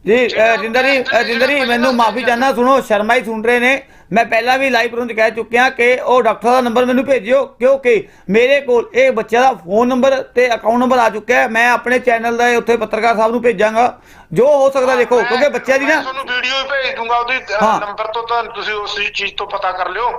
ਜੀ ਜਿੰਦਰ ਜੀ ਅ, ਜਿੰਦਰ ਜੀ ਮੈਨੂੰ ਮਾਫੀ ਚਾਹਨਾ ਸੁਣੋ ਸ਼ਰਮਾ ਹੀ ਸੁਣ ਰਹੇ ਨੇ ਮੈਂ ਪਹਿਲਾਂ ਵੀ ਲਾਈਵ ਰੂਮ 'ਚ ਕਹਿ ਚੁੱਕਿਆ ਕਿ ਉਹ ਡਾਕਟਰ ਦਾ ਨੰਬਰ ਮੈਨੂੰ ਭੇਜਿਓ ਕਿਉਂਕਿ ਮੇਰੇ ਕੋਲ ਇਹ ਬੱਚੇ ਦਾ ਫੋਨ ਨੰਬਰ ਤੇ ਅਕਾਊਂਟ ਨੰਬਰ ਆ ਚੁੱਕਿਆ ਹੈ ਮੈਂ ਆਪਣੇ ਚੈਨਲ ਦਾ ਉੱਥੇ ਪੱਤਰਕਾਰ ਸਾਹਿਬ ਨੂੰ ਭੇਜਾਂਗਾ ਜੋ ਹੋ ਸਕਦਾ ਦੇਖੋ ਕਿਉਂਕਿ ਬੱਚਿਆਂ ਦੀ ਨਾ ਤੁਹਾਨੂੰ ਵੀਡੀਓ ਹੀ ਭੇਜ ਦੂੰਗਾ ਉਹਦੀ। ਨੰਬਰ ਤੋਂ ਤਾਂ ਤੁਸੀਂ ਉਸ ਚੀਜ਼ ਤੋਂ ਪਤਾ ਕਰ ਲਿਓ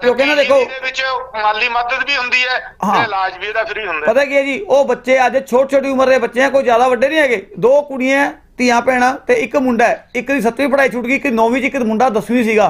ਕਿਉਂਕਿ ਨਾ ਦੇਖੋ- PGD ਦੇ ਵਿੱਚ ਮਾਲੀ ਮਦਦ ਵੀ ਹੁੰਦੀ ਹੈ। ਤੇ ਇਲਾਜ ਵੀ ਇਹਦਾ ਫ੍ਰੀ ਹੁੰਦਾ। ਪਤਾ ਕੀ ਹੈ ਜੀ ਉਹ ਬੱਚੇ ਅੱਜ ਛੋਟੀ ਛੋਟੀ ਉਮਰ ਦੇ ਬੱਚੇ ਆ ਕੋਈ ਜ਼ਿਆਦਾ ਵੱਡੇ ਨਹੀਂ ਹੈਗੇ ਦੋ ਕੁੜੀਆਂ ਧੀਆਂ ਭੈਣਾਂ ਤੇ ਇੱਕ ਮੁੰਡਾ ਇੱਕ ਦੀ 7ਵੀਂ ਪੜ੍ਹਾਈ ਛੁੱਟ ਗਈ ਇੱਕ 9ਵੀਂ ਚ ਇੱਕ ਮੁੰਡਾ 10ਵੀਂ ਸੀਗਾ।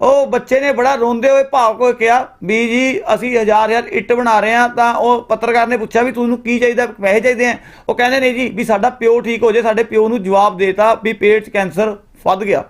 ਉਹ ਬੱਚੇ ਨੇ ਬੜਾ ਰੋਂਦੇ ਹੋਏ ਭਾਵ ਕੋ ਕਿਹਾ ਵੀ ਜੀ ਅਸੀਂ ਹਜ਼ਾਰ ਹਜ਼ਾਰ ਇੱਟ ਬਣਾ ਰਹੇ ਹਾਂ ਤਾਂ ਉਹ ਪੱਤਰਕਾਰ ਨੇ ਪੁੱਛਿਆ ਵੀ ਤੁਹਾਨੂੰ ਕੀ ਚਾਹੀਦਾ ਪੈਸੇ ਚਾਹੀਦੇ ਆ ਉਹ ਕਹਿੰਦੇ ਨੇ ਜੀ ਵੀ ਸਾਡਾ ਪਿਓ ਠੀਕ ਹੋ ਜੇ ਸਾਡੇ ਪਿਓ ਨੂੰ ਜਵਾਬ ਦੇਤਾ ਵੀ ਪੇਟ 'ਚ ਕੈਂਸਰ ਵੱਧ ਗਿਆ।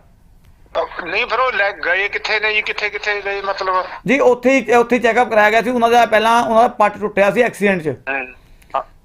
ਨਹੀਂ ਫਿਰ ਉਹ ਲੈ ਗਏ ਕਿੱਥੇ ਨੇ ਜੀ ਕਿੱਥੇ ਕਿੱਥੇ ਗਏ ਮਤਲਬ? ਜੀ ਉੱਥੇ ਹੀ ਉੱਥੇ ਚੈੱਕਅਪ ਕਰਾਇਆ ਗਿਆ ਸੀ ਉਹਨਾਂ ਦਾ ਪਹਿਲਾਂ ਉਹਨਾਂ ਦਾ ਪੱਟ ਟੁੱਟਿਆ ਸੀ ਐਕਸੀਡੈਂਟ 'ਚ। ਹਾਂ।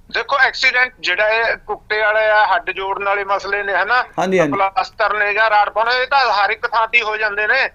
ਦੇਖੋ ਐਕਸੀਡੈਂਟ ਜਿਹੜਾ ਇਹ ਟੁੱਟੇ ਵਾਲੇ ਆ ਹੱਡ ਜੋੜਨ ਵਾਲੇ ਮਸਲੇ ਨੇ ਹਨਾ। ਪਲਾਸਟਰ ਨੇ ਜਾਂ ਰਾੜ ਪਾਉਣਾ ਇਹ ਤਾਂ ਹਰ ਇੱਕ ਥਾਂ ਤੇ ਹੀ ਜਾਂਦੇ ਨੇ।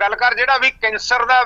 ਗੱਲ ਕਰ ਜਿਹੜਾ ਵੀ ਕੈਂਸਰ ਦਾ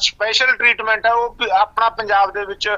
ਸਪੈਸ਼ਲ ਟ੍ਰੀਟਮੈਂਟ ਹੈ ਉਹ ਆਪਣਾ ਪੰਜਾਬ ਦੇ ਵਿੱਚ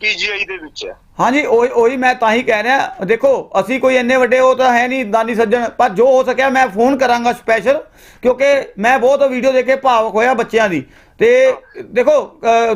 ਪੀਜੀਆਈ ਦੇ ਵਿੱਚ ਹੈ ਹਾਂਜੀ ਉਹੀ ਉਹੀ ਮੈਂ ਤਾਂ ਹੀ ਕਹਿ ਰਿਹਾ। ਦੇਖੋ ਅਸੀਂ ਕੋਈ ਇੰਨੇ ਵੱਡੇ ਉਹ ਤਾਂ ਹੈ ਨਹੀਂ ਦਾਨੀ ਸੱਜਣ। ਪਰ ਜੋ ਹੋ ਸਕਿਆ ਮੈਂ ਫੋਨ ਕਰਾਂਗਾ ਸਪੈਸ਼ਲ ਕਿਉਂਕਿ ਮੈਂ ਬਹੁਤ ਵੀਡੀਓ ਦੇਖ ਕੇ ਭਾਵਕ ਹੋਇਆ ਬੱਚਿਆਂ ਦੀ। ਤੇ ਦੇਖੋ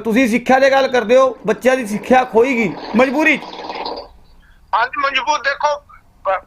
ਤੁਸੀਂ ਸਿੱਖਿਆ ਦੀ ਗੱਲ ਕਰਦੇ ਹੋ ਬੱਚਿਆਂ ਦੀ ਸਿੱਖਿਆ ਖੋਈਗੀ। ਮਜਬੂਰੀ 'ਚ। ਮਜਬੂਰ ਦੇਖੋ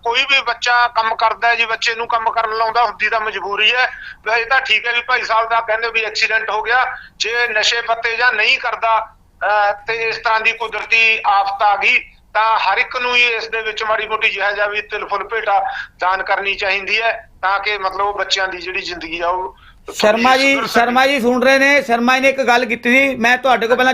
ਕੋਈ ਵੀ ਬੱਚਾ ਕੰਮ ਕਰਦਾ ਜੀ ਬੱਚੇ ਨੂੰ ਕੰਮ ਕਰਨ ਲਾਉਂਦਾ ਹੁੰਦੀ ਤਾਂ ਮਜਬੂਰੀ ਹੈ ਵੀ ਤਾਂ ਠੀਕ ਹੈ ਵੀ ਭਾਈ ਸਾਹਿਬ ਦਾ ਕਹਿੰਦੇ ਵੀ ਐਕਸੀਡੈਂਟ ਹੋ ਗਿਆ ਜੇ ਨਸ਼ੇ ਪੱਤੇ ਜਾਂ ਨਹੀਂ ਕਰਦਾ ਅਹ, ਤੇ ਇਸ ਤਰ੍ਹਾਂ ਦੀ ਕੁਦਰਤੀ ਆਫਤ ਆ ਗਈ ਤਾਂ ਹਰ ਇੱਕ ਨੂੰ ਹੀ ਇਸ ਦੇ ਵਿੱਚ ਮਾੜੀ ਮੋਟੀ ਜਿਹਾ ਜਿਹਾ ਵੀ ਤਿਲ ਫੁੱਲ ਭੇਟਾ ਦਾਨ ਕਰਨੀ ਚਾਹੀਦੀ ਹੈ ਤਾਂ ਕਿ ਮਤਲਬ ਉਹ ਬੱਚਿਆਂ ਦੀ ਜਿਹੜੀ ਜ਼ਿੰਦਗੀ ਆ ਉਹ ਸ਼ਰਮਾ ਜੀ। ਸ਼ਰਮਾ ਜੀ ਸੁਣ ਰਹੇ ਨੇ ਸ਼ਰਮਾ ਜੀ ਨੇ ਇੱਕ ਗੱਲ ਕੀਤੀ ਸੀ ਮੈਂ ਤੁਹਾਡੇ ਕੋਲ ਪਹਿਲਾਂ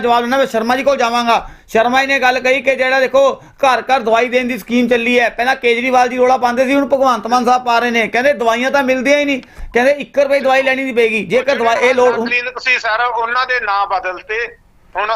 ਜਵਾਬ ਲੈਣਾ ਮੈਂ ਸ਼ਰਮਾ ਜੀ ਕੋਲ ਜਾਵਾਂਗਾ। ਸ਼ਰਮਾ ਜੀ ਨੇ ਗੱਲ ਕਹੀ ਕਿ ਜਿਹੜਾ ਦੇਖੋ ਘਰ ਘਰ ਦਵਾਈ ਦੇਣ ਦੀ ਸਕੀਮ ਚੱਲੀ ਹੈ। ਪਹਿਲਾਂ ਕੇਜਰੀਵਾਲ ਜੀ ਰੋਲਾ ਪਾਉਂਦੇ ਸੀ ਹੁਣ ਭਗਵੰਤ ਮਾਨ ਸਾਹਿਬ ਪਾ ਰਹੇ ਨੇ। ਕਹਿੰਦੇ ਦਵਾਈਆਂ ਤਾਂ ਮਿਲਦੀਆਂ ਹੀ ਨਹੀਂ। ਕਹਿੰਦੇ 1 ਰੁਪਏ ਦਵਾਈ ਲੈਣੀ ਨਹੀਂ ਪਏਗੀ। ਜੇਕਰ ਦਵਾਈ ਇਹ ਲੋੜ ਕਲੀਨਿਕ ਸੀ ਸਰ ਉਹਨਾਂ ਦੇ ਨਾਂ ਬਦਲਤੇ। ਹੁਣ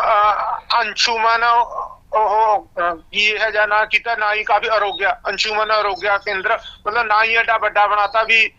ਅੰਸ਼ੁਮਨ ਉਹ ਕੀ ਇਹ ਜਾਂ ਨਾ ਕੀਤਾ ਨਾ ਹੀ ਕਾਫੀ ਅਰੋਗਿਆ। ਅੰਸ਼ੁਮਨ ਅਰੋਗਿਆ ਕੇਂਦਰ ਮਤਲਬ ਨਾ ਹੀ ਐਡਾ ਵੱਡਾ ਬਣਾਤਾ ਵੀ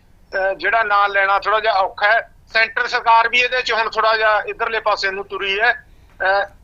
ਜਿਹੜਾ ਨਾਂ ਲੈਣਾ ਥੋੜਾ ਜਿਹਾ ਔਖਾ ਹੈ। ਸੈਂਟਰ ਸਰਕਾਰ ਵੀ ਇਹਦੇ ਚ ਹੁਣ ਥੋੜਾ ਜਿਹਾ ਇਧਰਲੇ ਪਾਸੇ ਨੂੰ ਤੁਰੀ ਹੈ।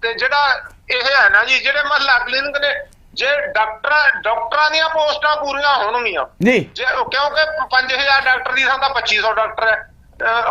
ਤੇ ਜਿਹੜਾ ਇਹ ਹੈ ਨਾ ਜੀ ਜਿਹੜੇ ਮਹੱਲਾ ਕਲੀਨਿਕ ਨੇ ਜੇ ਡਾਕਟਰ ਡਾਕਟਰਾਂ ਦੀਆਂ ਪੋਸਟਾਂ ਪੂਰੀਆਂ ਹੋਣਗੀਆਂ ਜੀ। ਜੇ ਕਿਉਂਕਿ 5000 ਡਾਕਟਰ ਦੀ ਥਾਂ ਤਾਂ 2500 ਡਾਕਟਰ ਹੈ।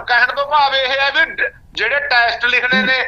ਕਹਿਣ ਤੋਂ ਭਾਵ ਇਹ ਹੈ ਵੀ ਜਿਹੜੇ ਟੈਸਟ ਲਿਖਣੇ ਨੇ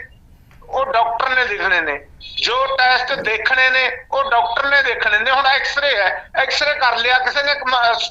ਉਹ ਡਾਕਟਰ ਨੇ ਲਿਖਣੇ ਨੇ। ਜੋ ਟੈਸਟ ਦੇਖਣੇ ਨੇ ਉਹ ਡਾਕਟਰ ਨੇ ਦੇਖਣੇ ਨੇ। ਹੁਣ ਐਕਸ-ਰੇ ਹੈ। ਐਕਸ-ਰੇ ਕਰ ਲਿਆ ਕਿਸੇ ਨੇ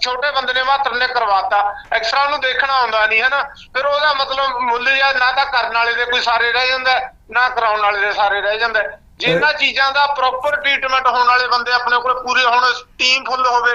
ਛੋਟੇ ਬੰਦੇ ਨੇ ਮਾਤਰ ਨੇ ਕਰਵਾਤਾ। ਐਕਸਰਾ ਨੂੰ ਦੇਖਣਾ ਆਉਂਦਾ ਨਹੀਂ ਹੈ ਨਾ ਫਿਰ ਉਹਦਾ ਮਤਲਬ ਮੁੱਲ ਜਾਂ ਨਾ ਤਾਂ ਕਰਨ ਵਾਲੇ ਦੇ ਕੋਈ ਸਾਰੇ ਰਹਿ ਜਾਂਦਾ ਨਾ ਕਰਾਉਣ ਵਾਲੇ ਦੇ ਸਾਰੇ ਰਹਿ ਜਾਂਦਾ। ਜੇ ਇਹਨਾਂ ਚੀਜ਼ਾਂ ਦਾ ਪ੍ਰੋਪਰ ਟ੍ਰੀਟਮੈਂਟ ਹੋਣ ਵਾਲੇ ਬੰਦੇ ਆਪਣੇ ਕੋਲ ਪੂਰੇ ਹੁਣ ਟੀਮ ਫੁੱਲ ਹੋਵੇ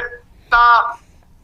ਤਾਂ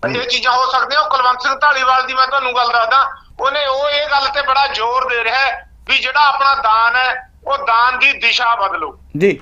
ਇਹ ਚੀਜ਼ਾਂ ਹੋ ਸਕਦੀਆਂ। ਉਹ ਕੁਲਵੰਤ ਸਿੰਘ ਢਾਲੀਵਾਲ ਦੀ ਮੈਂ ਤੁਹਾਨੂੰ ਗੱਲ ਦੱਸਦਾ। ਉਹਨੇ ਉਹ ਇਹ ਗੱਲ ਤੇ ਬੜਾ ਜ਼ੋਰ ਦੇ ਰਿਹਾ ਵੀ ਜਿਹੜਾ ਆਪਣਾ ਦਾਨ ਹੈ ਉਹ ਦਾਨ ਦੀ ਦਿਸ਼ਾ ਬਦਲੋ। ਜੀ।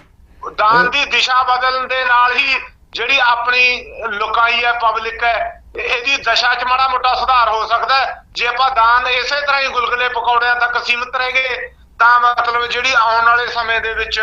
ਦਾਨ ਦੀ ਦਿਸ਼ਾ ਬਦਲਣ ਦੇ ਨਾਲ ਹੀ ਜਿਹੜੀ ਆਪਣੀ ਲੁਕਾਈ ਹੈ ਪਬਲਿਕ ਹੈ ਇਹ- ਇਹਦੀ ਦਸ਼ਾ 'ਚ ਮਾੜਾ ਮੋਟਾ ਸੁਧਾਰ ਹੋ ਸਕਦਾ ਜੇ ਆਪਾਂ ਦਾਨ ਇਸੇ ਤਰ੍ਹਾਂ ਹੀ ਗੁਲਗੁਲੇ ਪਕੌੜਿਆਂ ਤੱਕ ਸੀਮਿਤ ਰਹਿ ਗਏ ਤਾਂ ਮਤਲਬ ਜਿਹੜੀ ਆਉਣ ਵਾਲੇ ਸਮੇਂ ਦੇ ਵਿੱਚ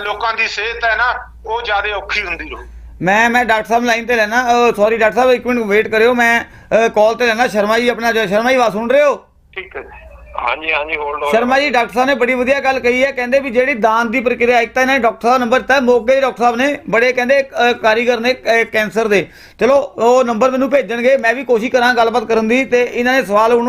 ਲੋਕਾਂ ਦੀ ਸਿਹਤ ਹੈ ਨਾ ਉਹ ਜ਼ਿਆਦਾ ਔਖੀ ਹੁੰਦੀ ਰਹੂ। ਮੈਂ ਮੈਂ ਡਾਕਟਰ ਸਾਹਿਬ ਲਾਈਨ ਤੇ ਲੈਣਾ ਸੌਰੀ ਡਾਕਟਰ ਸਾਹਿਬ ਇੱਕ ਮਿੰਟ ਵੇਟ ਕਰਿਓ। ਮੈਂ ਕਾਲ ਤੇ ਲੈਣਾ ਸ਼ਰਮਾ ਜੀ ਆਪਣਾ ਜੋ- ਸ਼ਰਮਾ ਜੀ ਆਵਾਜ਼ ਸੁਣ ਰਹੇ ਹੋ? ਠੀਕ ਹੈ ਜੀ। ਹਾਂਜੀ ਹਾਂਜੀ ਹੋਲਡ ਸ਼ਰਮਾ ਜੀ ਡਾਕਟਰ ਸਾਹਿਬ ਨੇ ਬੜੀ ਵਧੀਆ ਗੱਲ ਕਹੀ ਹੈ। ਕਹਿੰਦੇ ਵੀ ਜਿਹੜੀ ਦਾਨ ਦੀ ਪ੍ਰਕਿਰਿਆ ਇੱਕ ਤਾਂ ਇਹਨਾਂ ਨੇ ਡਾਕਟਰ ਸਾਹਿਬ ਦਾ ਨੰਬਰ ਦਿੱਤਾ ਹੈ, ਮੋਗੇ ਦੇ ਡਾਕਟਰ ਸਾਹਿਬ ਨੇ ਬੜੇ ਕਹਿੰਦੇ ਅ, ਕਾਰੀਗਰ ਨੇ ਅ, ਕੈਂਸਰ ਦੇ। ਚਲੋ ਉਹ ਨੰਬਰ ਮੈਨੂੰ ਭੇਜਣਗੇ ਮੈਂ ਵੀ ਕੋਸ਼ਿਸ਼ ਕਰਾਂ ਗੱਲਬਾਤ ਕਰਨ ਦੀ ਤੇ ਇਹਨਾਂ ਨੇ ਸਵਾਲ ਹੁਣ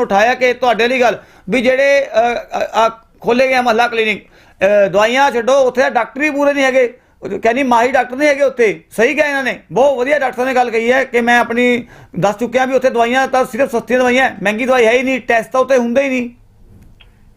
ਉਠਾਇਆ ਕਿ ਤੁਹਾਡੇ ਲਈ ਗੱਲ ਵੀ ਜਿਹੜੇ ਖੋਲੇ ਗਏ ਮਹੱਲਾ ਕਲੀਨਿਕ ਦਵਾਈਆਂ ਛੱਡੋ ਉੱਥੇ ਤਾਂ ਡਾਕਟਰ ਹੀ ਪੂਰੇ ਨਹੀਂ ਹੈਗੇ। ਉਹ ਕਹਿੰਦੀ ਮਾਹੀ ਡਾਕਟਰ ਨਹੀਂ ਹੈਗੇ ਉੱਥੇ। ਸਹੀ ਕਿਹਾ ਇਹਨਾਂ ਨੇ। ਬਹੁਤ ਵਧੀਆ ਡਾਕਟਰ ਨੇ ਗੱਲ ਕਹੀ ਹੈ ਕਿ ਮੈਂ ਆਪਣੀ ਦੱਸ ਚੁੱਕਿਆ ਵੀ ਉੱਥੇ ਦਵਾਈਆਂ ਤਾਂ ਸਿਰਫ ਸਸਤੀਆਂ ਦਵਾਈਆਂ ਹੈ, ਮਹਿੰਗੀ ਦਵਾਈ ਹੈ ਹੀ ਨਹੀਂ ਟੈਸਟ ਤਾਂ ਉੱਥੇ ਹੁੰਦੇ ਹੀ ਨਹੀਂ।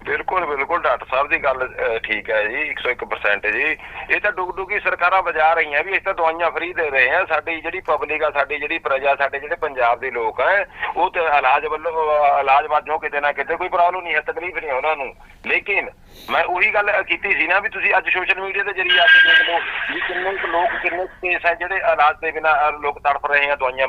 ਬਿਲਕੁਲ ਬਿਲਕੁਲ, ਡਾਕਟਰ ਸਾਹਿਬ ਦੀ ਗੱਲ ਠੀਕ ਹੈ ਜੀ 101% ਜੀ। ਇਹ ਤਾਂ ਡੁਗ ਡੁਗੀ ਸਰਕਾਰਾਂ ਵਜਾ ਰਹੀਆਂ ਵੀ ਇਹ ਤਾਂ ਦਵਾਈਆਂ ਫ੍ਰੀ ਦੇ ਰਹੇ ਆ ਸਾਡੀ ਜਿਹੜੀ ਪਬਲਿਕ ਆ, ਸਾਡੀ ਜਿਹੜੀ ਪ੍ਰਜਾ, ਸਾਡੇ ਜਿਹੜੇ ਪੰਜਾਬ ਦੇ ਲੋਕ ਆ, ਉਹ ਤੇ ਇਲਾਜ ਵੱਲੋਂ, ਇਲਾਜ ਵਜੋਂ ਕਿਤੇ ਨਾ ਕਿਤੇ ਕੋਈ ਪ੍ਰੋਬਲਮ ਨਹੀਂ ਹੈ ਤਕਲੀਫ ਨਹੀਂ ਉਹਨਾਂ ਨੂੰ। ਲੇਕਿਨ ਮੈਂ ਉਹੀ ਗੱਲ ਕੀਤੀ ਸੀ ਨਾ ਵੀ ਤੁਸੀਂ ਅੱਜ ਸੋਸ਼ਲ ਮੀਡੀਆ ਦੇ ਜਰੀਏ ਆ ਕੇ ਦੇਖ ਲਓ ਵੀ ਕਿੰਨੇ ਕੁ ਲੋਕ, ਕਿੰਨੇ ਕੇਸ ਹੈ ਜਿਹੜੇ ਇਲਾਜ ਦੇ ਬਿਨਾ ਲੋਕ ਤੜਪ ਰਹੇ ਆ, ਦਵਾਈਆਂ,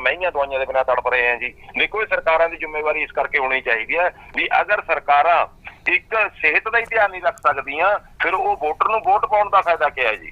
ਮਹਿੰਗੀਆਂ ਦਵਾਈਆਂ ਦੇ ਬਿਨਾ ਤੜਪ ਰਹੇ ਆ ਜੀ। ਦੇਖੋ ਇਹ ਸਰਕਾਰਾਂ ਦੀ ਜ਼ਿੰਮੇਵਾਰੀ ਇਸ ਕਰਕੇ ਹੋਣੀ ਚਾਹੀਦੀ ਹੈ ਵੀ ਅਗਰ ਸਰਕਾਰਾਂ ਇੱਕ ਸਿਹਤ ਦਾ ਹੀ ਧਿਆਨ ਨਹੀਂ ਰੱਖ ਸਕਦੀਆਂ ਫਿਰ ਉਹ ਵੋਟਰ ਨੂੰ ਵੋਟ ਪਾਉਣ ਦਾ ਫਾਇਦਾ ਕੀ ਹੈ ਜੀ?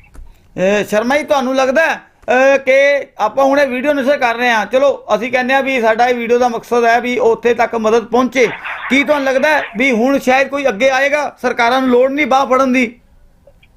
ਸ਼ਰਮਾ ਜੀ ਤੁਹਾਨੂੰ ਲੱਗਦਾ ਹੈ ਅਹ, ਕਿ ਆਪਾਂ ਹੁਣੇ ਵੀਡੀਓ ਨਸ਼ਰ ਕਰ ਰਹੇ ਹਾਂ? ਚਲੋ ਅਸੀਂ ਕਹਿੰਦੇ ਆ ਵੀ ਸਾਡਾ ਇਹ ਵੀਡੀਓ ਦਾ ਮਕਸਦ ਹੈ ਵੀ ਉੱਥੇ ਤੱਕ ਮਦਦ ਪਹੁੰਚੇ। ਕੀ ਤੁਹਾਨੂੰ ਲੱਗਦਾ ਵੀ ਹੁਣ ਸ਼ਾਇਦ ਕੋਈ ਅੱਗੇ ਆਏਗਾ? ਸਰਕਾਰਾਂ ਨੂੰ ਲੋੜ ਨਹੀਂ ਬਾਹ ਫੜਨ ਦੀ।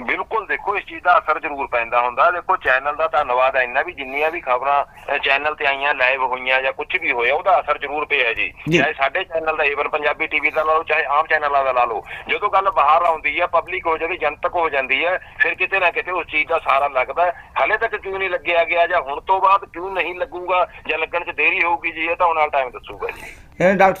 ਬਿਲਕੁਲ ਦੇਖੋ ਇਸ ਚੀਜ਼ ਦਾ ਅਸਰ ਜ਼ਰੂਰ ਪੈਂਦਾ ਹੁੰਦਾ। ਦੇਖੋ ਚੈਨਲ ਦਾ ਧੰਨਵਾਦ ਹੈ ਇੰਨਾ ਵੀ ਜਿੰਨੀਆਂ ਵੀ ਖਬਰਾਂ ਚੈਨਲ ਤੇ ਆਈਆਂ ਲਾਈਵ ਹੋਈਆਂ ਜਾਂ ਕੁਝ ਵੀ ਹੋਇਆ ਉਹਦਾ ਅਸਰ ਜ਼ਰੂਰ ਪਿਆ ਜੀ। ਚਾਹੇ ਸਾਡੇ ਚੈਨਲ ਦਾ ਏਵਨ ਪੰਜਾਬੀ ਟੀਵੀ ਦਾ ਲਾ ਲਓ ਚਾਹੇ ਆਮ ਚੈਨਲਾਂ ਦਾ ਲਾ ਲਓ। ਜਦੋਂ ਗੱਲ ਬਾਹਰ ਆਉਂਦੀ ਹੈ ਪਬਲਿਕ ਹੋ ਜਾਂਦੀ ਜਨਤਕ ਹੋ ਜਾਂਦੀ ਹੈ ਫਿਰ ਕਿਤੇ ਨਾ ਕਿਤੇ ਉਸ ਚੀਜ਼ ਦਾ ਸਾਰਾ ਲੱਗਦਾ ਹੈ। ਹਾਲੇ ਤੱਕ ਕਿਉਂ ਨਹੀਂ ਲੱਗਿਆ ਗਿਆ ਜਾਂ ਹੁਣ ਤੋਂ ਬਾਅਦ ਕਿਉਂ ਨਹੀਂ ਲੱਗੂਗਾ ਜਾਂ ਲੱਗਣ 'ਚ ਦੇਰੀ ਹੋਊਗੀ ਜੀ ਇਹ ਤਾਂ ਆਉਣ ਵਾਲਾ ਟਾਈਮ ਦੱਸੂਗਾ ਜੀ। ਇਹ ਡਾਕਟਰ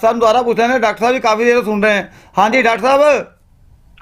ਸਾਹਿਬ ਨੂੰ ਦੁਬਾਰਾ ਪੁੱਛ ਰਹੇ ਨੇ ਡਾਕਟਰ ਸਾਹਿਬ ਵੀ ਕਾਫੀ ਦੇਰ ਸੁਣ ਰਹੇ ਹਨ ਹਾਂਜੀ ਡਾਕਟਰ ਸਾਹਿਬ।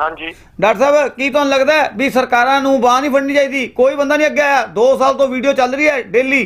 ਹਾਂਜੀ। ਡਾਕਟਰ ਸਾਹਿਬ ਕੀ ਤੁਹਾਨੂੰ ਲੱਗਦਾ ਹੈ ਵੀ ਸਰਕਾਰਾਂ ਨੂੰ ਬਾਹ ਨਹੀਂ ਫੜਨੀ ਚਾਹੀਦੀ? ਕੋਈ ਬੰਦਾ ਨਹੀਂ ਅੱਗੇ ਆਇਆ। 2 ਸਾਲ ਤੋਂ ਵੀਡੀਓ ਚੱਲ ਰਹੀ ਹੈ ਡੇਲੀ।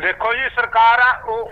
ਦੇਖੋ ਜੀ ਸਰਕਾਰ ਉਹ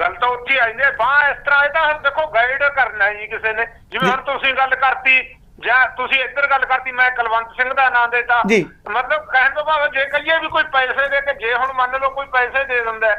ਗੱਲ ਤਾਂ ਉੱਥੇ ਹੀ। ਆਈਂਦੇ ਬਾਹ ਇਸ ਤਰ੍ਹਾਂ ਇਹ ਤਾਂ ਹੁਣ ਦੇਖੋ ਗਾਈਡ ਕਰਨਾ ਜੀ ਕਿਸੇ ਨੇ। ਜਿਵੇਂ ਹੁਣ ਤੁਸੀਂ ਗੱਲ ਕਰਤੀ ਜਾਂ ਤੁਸੀਂ ਇੱਧਰ ਗੱਲ ਕਰਤੀ ਮੈਂ ਕੁਲਵੰਤ ਸਿੰਘ ਦਾ ਨਾਂ ਦੇਤਾ। ਮਤਲਬ ਕਹਿਣ ਤੋਂ ਭਾਵ ਜੇ ਕਹੀਏ ਵੀ ਕੋਈ ਪੈਸੇ ਦੇ ਕੇ ਜੇ ਹੁਣ ਮੰਨ ਲਓ ਕੋਈ ਪੈਸੇ ਦੇ ਦਿੰਦਾ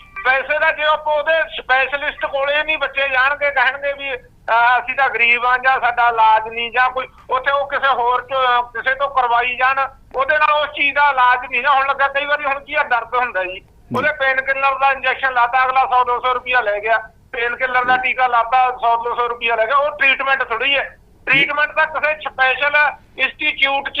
ਪੈਸੇ ਦਾ ਜੇ ਆਪਾਂ ਉਹਦੇ ਸਪੈਸ਼ਲਿਸਟ ਕੋਲੇ ਨਹੀਂ ਬੱਚੇ ਜਾਣਗੇ ਕਹਿਣਗੇ ਵੀ ਅਸੀਂ ਤਾਂ ਗਰੀਬ ਆ ਜਾਂ ਸਾਡਾ ਇਲਾਜ ਨਹੀਂ ਜਾਂ ਕੋਈ ਉੱਥੇ ਉਹ ਕਿਸੇ ਹੋਰ ਚ ਕਿਸੇ ਤੋਂ ਕਰਵਾਈ ਜਾਣ ਉਹਦੇ ਨਾਲ ਉਸ ਚੀਜ਼ ਦਾ ਇਲਾਜ ਨਹੀਂ ਨਾ ਹੋਣ ਲੱਗਾ। ਕਈ ਵਾਰੀ ਹੁਣ ਕੀ ਆ ਦਰਦ ਹੁੰਦਾ ਜੀ। ਉਹਦੇ ਪੇਨ ਕਿਲਰ ਦਾ ਇੰਜੈਕਸ਼ਨ ਲਾਤਾ ਅਗਲਾ 100 200 ਰੁਪਿਆ ਲੈ ਗਿਆ। ਪੇਨ ਕਿਲਰ ਦਾ ਟੀਕਾ ਲਾਤਾ 100 200 ਰੁਪਿਆ ਲੈ ਗਿਆ। ਉਹ ਟ੍ਰੀਟਮੈਂਟ ਥੋੜੀ ਹੈ। ਟ੍ਰੀਟਮੈਂਟ ਤਾਂ ਕਿਸੇ ਸਪੈਸ਼ਲ ਇੰਸਟੀਚਿਊਟ 'ਚ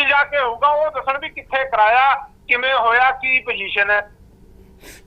ਜਾ ਕੇ ਹੋਊਗਾ ਉਹ ਦੱਸਣ ਵੀ ਕਿੱਥੇ ਕਰਾਇਆ ਕਿਵੇਂ ਹੋਇਆ ਕੀ ਪੋਜੀਸ਼ਨ ਹੈ।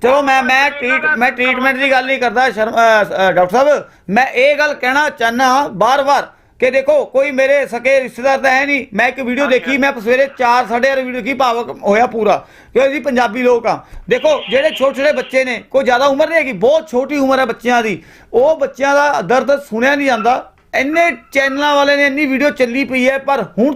ਚਲੋ ਮੈਂ ਮੈਂ ਟ੍ਰੀਟ ਮੈਂ ਟ੍ਰੀਟਮੈਂਟ ਦੀ ਗੱਲ ਨਹੀਂ ਕਰਦਾ ਡਾਕਟਰ ਸਾਹਿਬ। ਮੈਂ ਇਹ ਗੱਲ ਕਹਿਣਾ ਚਾਹਨਾ ਬਾਰ-ਬਾਰ ਕਿ ਦੇਖੋ ਕੋਈ ਮੇਰੇ ਸਕੇ ਰਿਸ਼ਤੇਦਾਰ ਤਾਂ ਹੈ ਨਹੀਂ। ਮੈਂ ਇੱਕ ਵੀਡੀਓ ਦੇਖੀ ਮੈਂ ਸਵੇਰੇ 4 4:30 ਵੀਡੀਓ ਦੇਖੀ ਭਾਵਕ ਹੋਇਆ ਪੂਰਾ। ਕਿ ਅਸੀਂ ਪੰਜਾਬੀ ਲੋਕ ਆ ਦੇਖੋ ਜਿਹੜੇ ਛੋਟੇ ਛੋਟੇ ਬੱਚੇ ਨੇ ਕੋਈ ਜ਼ਿਆਦਾ ਉਮਰ ਨਹੀਂ ਹੈਗੀ ਬਹੁਤ ਛੋਟੀ ਉਮਰ ਹੈ ਬੱਚਿਆਂ ਦੀ। ਉਹ ਬੱਚਿਆਂ ਦਾ ਦਰਦ ਸੁਣਿਆ ਨਹੀਂ ਜਾਂਦਾ। ਇੰਨੇ ਚੈਨਲਾਂ ਵਾਲੇ ਨੇ ਇੰਨੀ ਵੀਡੀਓ ਚੱਲੀ ਪਈ ਹੈ ਪਰ ਹੁਣ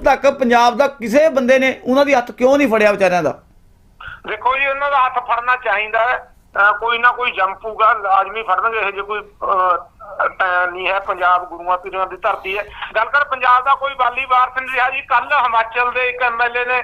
ਤੱਕ ਪੰਜਾਬ ਦਾ ਕਿਸੇ ਬੰਦੇ ਨੇ ਉਹਨਾਂ ਦੀ ਹੱਥ ਕਿਉਂ ਨਹੀਂ ਫੜਿਆ ਵਿਚਾਰਿਆਂ ਦਾ? ਦੇਖੋ ਜੀ ਉਹਨਾਂ ਦਾ ਹੱਥ ਫੜਨਾ ਚਾਹੀਦਾ ਕੋਈ ਨਾ ਕੋਈ ਜੰਪੂਗਾ ਲਾਜ਼ਮੀ ਫੜਨਗੇ ਇਹ ਜੇ ਕੋਈ ਨਹੀਂ ਹੈ ਪੰਜਾਬ ਗੁਰੂਆਂ ਪੀਰਾਂ ਦੀ ਧਰਤੀ ਹੈ। ਗੱਲ ਕਰ ਪੰਜਾਬ ਦਾ ਕੋਈ ਵਾਲੀ ਵਾਰਸ ਨਹੀਂ ਰਿਹਾ ਜੀ ਕੱਲ ਹਿਮਾਚਲ ਦੇ ਇੱਕ ਐਮਐਲਏ ਨੇ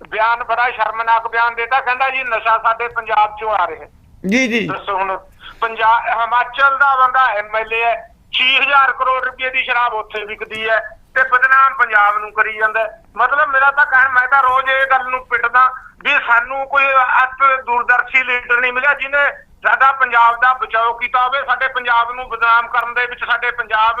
ਬਿਆਨ ਬੜਾ ਸ਼ਰਮਨਾਕ ਬਿਆਨ ਦਿੱਤਾ ਕਹਿੰਦਾ ਜੀ ਨਸ਼ਾ ਸਾਡੇ ਪੰਜਾਬ ਚੋਂ ਆ ਰਿਹਾ ਜੀ ਜੀ। ਦੱਸੋ ਹੁਣ ਪੰਜਾਬ ਹਿਮਾਚਲ ਦਾ ਬੰਦਾ ਐਮਐਲਏ ਹੈ 6000 ਕਰੋੜ ਰੁਪਏ ਦੀ ਸ਼ਰਾਬ ਉੱਥੇ ਵਿਕਦੀ ਹੈ ਤੇ ਬਦਨਾਮ ਪੰਜਾਬ ਨੂੰ ਕਰੀ ਜਾਂਦਾ। ਮਤਲਬ ਮੇਰਾ ਤਾਂ ਕਹਿਣ ਮੈਂ ਤਾਂ ਰੋਜ਼ ਇਹ ਗੱਲ ਨੂੰ ਪਿੱਟਦਾ ਵੀ ਸਾਨੂੰ ਕੋਈ ਅੱਤ ਦੂਰਦਰਸ਼ੀ ਲੀਡਰ ਨਹੀਂ ਮਿਲਿਆ ਜਿਹਨੇ ਸਾਡਾ ਪੰਜਾਬ ਦਾ ਬਚਾਓ ਕੀਤਾ ਹੋਵੇ ਸਾਡੇ ਪੰਜਾਬ ਨੂੰ ਬਦਨਾਮ ਕਰਨ ਦੇ ਵਿੱਚ ਸਾਡੇ ਪੰਜਾਬ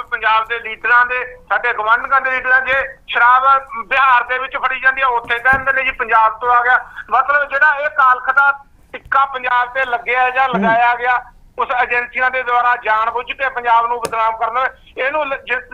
ਪੰਜਾਬ ਦੇ ਲੀਡਰਾਂ ਦੇ ਸਾਡੇ ਗਵਰਨਰਾਂ ਦੇ ਲੀਡਰਾਂ ਜੇ ਸ਼ਰਾਬ ਬਿਹਾਰ ਦੇ ਵਿੱਚ ਫੜੀ ਜਾਂਦੀ ਹੈ ਉੱਥੇ ਕਹਿੰਦੇ ਨੇ ਜੀ ਪੰਜਾਬ ਤੋਂ ਆ ਗਿਆ। ਮਤਲਬ ਜਿਹੜਾ ਇਹ ਕਾਲਖ ਦਾ ਟਿੱਕਾ ਪੰਜਾਬ ਤੇ ਲੱਗਿਆ ਜਾਂ ਲਗਾਇਆ ਗਿਆ ਉਸ ਏਜੰਸੀਆਂ ਦੇ ਦੁਆਰਾ ਜਾਣਬੁੱਝ ਕੇ ਪੰਜਾਬ ਨੂੰ ਬਦਨਾਮ ਕਰਨਾ ਇਹਨੂੰ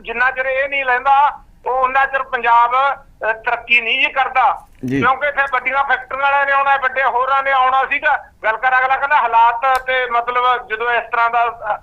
ਜਿੰਨਾ ਚਿਰ ਇਹ ਨਹੀਂ ਲੈਂਦਾ ਉਹ ਉਹਨਾਂ ਚਿਰ ਪੰਜਾਬ ਤਰੱਕੀ ਨਹੀਂ ਜੀ ਕਰਦਾ। ਕਿਉਂਕਿ ਇੱਥੇ ਵੱਡੀਆਂ ਫੈਕਟਰੀਆਂ ਵਾਲਿਆਂ ਨੇ ਆਉਣਾ ਵੱਡੇ ਹੋਰਾਂ ਨੇ ਆਉਣਾ ਸੀਗਾ। ਗੱਲ ਕਰ ਅਗਲਾ ਕਹਿੰਦਾ ਹਾਲਾਤ ਤੇ ਮਤਲਬ ਜਦੋਂ ਇਸ ਤਰ੍ਹਾਂ ਦਾ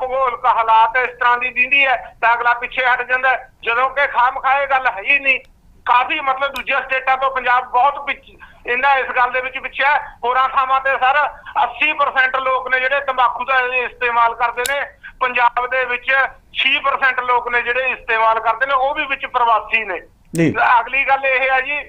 ਭੂਗੋਲਿਕ ਹਾਲਾਤ ਇਸ ਤਰ੍ਹਾਂ ਦੀ ਦਿੰਦੀ ਹੈ ਤਾਂ ਅਗਲਾ ਪਿੱਛੇ ਹਟ ਜਾਂਦਾ। ਜਦੋਂ ਕਿ ਖਾਮ ਖਾਏ ਗੱਲ ਹੈ ਹੀ ਨਹੀਂ। ਕਾਫੀ ਮਤਲਬ ਦੂਜੀਆਂ ਸਟੇਟਾਂ ਤੋਂ ਪੰਜਾਬ ਬਹੁਤ ਪਿੱਛੇ ਇਹਨਾਂ ਇਸ ਗੱਲ ਦੇ ਵਿੱਚ ਪਿੱਛੇ ਹੋਰਾਂ ਥਾਵਾਂ ਤੇ ਸਰ 80% ਲੋਕ ਨੇ ਜਿਹੜੇ ਤੰਬਾਕੂ ਦਾ ਇਸਤੇਮਾਲ ਕਰਦੇ ਨੇ। ਪੰਜਾਬ ਦੇ ਵਿੱਚ 6% ਲੋਕ ਨੇ ਜਿਹੜੇ ਇਸਤੇਮਾਲ ਕਰਦੇ ਨੇ ਉਹ ਵੀ ਵਿੱਚ ਪ੍ਰਵਾਸੀ ਨੇ। ਜੀ। ਅਗਲੀ ਗੱਲ ਇਹ ਹੈ ਜੀ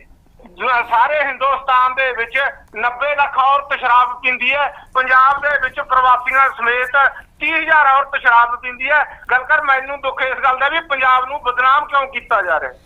ਸਾਰੇ ਹਿੰਦੁਸਤਾਨ ਦੇ ਵਿੱਚ 90 ਲੱਖ ਔਰਤ ਸ਼ਰਾਬ ਪੀਂਦੀ ਹੈ, ਪੰਜਾਬ ਦੇ ਵਿੱਚ ਪ੍ਰਵਾਸੀਆਂ ਸਮੇਤ 30000 ਔਰਤ ਸ਼ਰਾਬ ਪੀਂਦੀ ਹੈ ਗੱਲ ਕਰ, ਮੈਨੂੰ ਦੁੱਖ ਇਸ ਗੱਲ ਦਾ ਵੀ ਪੰਜਾਬ ਨੂੰ ਬਦਨਾਮ ਕਿਉਂ ਕੀਤਾ ਜਾ ਰਿਹਾ ਹੈ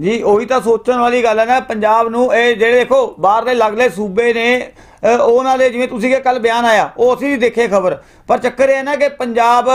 ਜੀ, ਉਹੀ ਤਾਂ ਸੋਚਣ ਵਾਲੀ ਗੱਲ ਹੈ ਨਾ, ਪੰਜਾਬ ਨੂੰ ਇਹ ਜਿਹੜੇ ਦੇਖੋ ਬਾਹਰਲੇ ਦੇ ਲਗਲੇ ਸੂਬੇ ਨੇ ਉਹਨਾਂ ਦੇ ਜਿਵੇਂ ਤੁਸੀਂ ਕਿ ਕੱਲ ਬਿਆਨ ਆਇਆ, ਉਹ ਅਸੀਂ ਵੀ ਦੇਖੇ ਖਬਰ। ਪਰ ਚੱਕਰ ਇਹ ਹੈ ਨਾ ਕਿ ਪੰਜਾਬ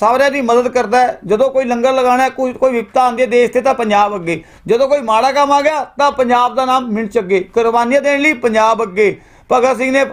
ਸਾਰਿਆਂ ਦੀ ਮਦਦ ਕਰਦਾ ਹੈ। ਜਦੋਂ ਕੋਈ ਲੰਗਰ ਲਗਾਉਣਾ, ਕੋਈ ਕੋਈ ਵਿਪਤਾ ਆਉਂਦੀ ਹੈ ਦੇਸ਼ ਤੇ ਤਾਂ ਪੰਜਾਬ ਅੱਗੇ। ਜਦੋਂ ਕੋਈ ਮਾੜਾ ਕੰਮ ਆ ਗਿਆ, ਤਾਂ ਪੰਜਾਬ ਦਾ ਨਾਮ ਮਿੰਟ ਚ ਅੱਗੇ ਕੁਰਬਾਨੀਆਂ ਦੇਣ ਲਈ ਪੰਜਾਬ ਅੱਗੇ। ਭਗਤ ਸਿੰਘ ਨੇ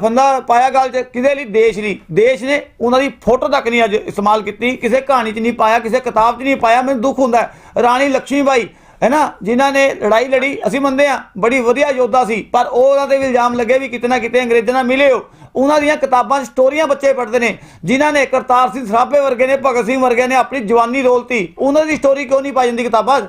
ਫੰਦਾ ਪਾਇਆ ਗੱਲ ਚ, ਕਿਹਦੇ ਲਈ? ਦੇਸ਼ ਲਈ। ਦੇਸ਼ ਨੇ ਉਹਨਾਂ ਦੀ ਫੋਟੋ ਤੱਕ ਨਹੀਂ ਅੱਜ ਇਸਤੇਮਾਲ ਕੀਤੀ, ਕਿਸੇ ਕਹਾਣੀ 'ਚ ਨਹੀਂ ਪਾਇਆ, ਕਿਸੇ ਕਿਤਾਬ 'ਚ ਨਹੀਂ ਪਾਇਆ। ਮੈਨੂੰ ਦੁੱਖ ਹੁੰਦਾ ਰਾਣੀ ਲక్ష్ਮੀ ਬਾਈ ਹੈ ਨਾ ਜਿਨ੍ਹਾਂ ਨੇ ਲੜਾਈ ਲੜੀ, ਅਸੀਂ ਮੰਨਦੇ ਆ ਬੜੀ ਵਧੀਆ ਯੋਧਾ ਸੀ, ਪਰ ਉਹ ਉਹਨਾਂ ਤੇ ਵੀ ਇਲਜ਼ਾਮ ਲੱਗੇ ਵੀ ਕਿਤੇ ਨਾ ਕਿਤੇ ਅੰਗਰੇਜ਼ਾਂ ਨਾਲ ਮਿਲੇ ਹੋ। ਉਹਨਾਂ ਦੀਆਂ ਕਿਤਾਬਾਂ 'ਚ ਸਟੋਰੀਆਂ ਬੱਚੇ ਪੜ੍ਹਦੇ ਨੇ, ਜਿਨ੍ਹਾਂ ਨੇ ਕਰਤਾਰ ਸਿੰਘ ਸਰਾਭੇ ਵਰਗੇ ਨੇ, ਭਗਤ ਸਿੰਘ ਵਰਗੇ ਨੇ ਆਪਣੀ ਜਵਾਨੀ ਰੋਲਤੀ। ਉਹਨਾਂ ਦੀ ਸਟੋਰੀ ਕਿਉਂ ਨਹੀਂ ਪਾਈ ਜਾਂਦੀ ਕਿਤਾਬਾਂ 'ਚ?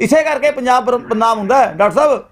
ਇਸੇ ਕਰਕੇ ਪੰਜਾਬ ਬਦਨਾਮ ਹੁੰਦਾ ਹੈ, ਡਾਕਟਰ ਸਾਹਿਬ।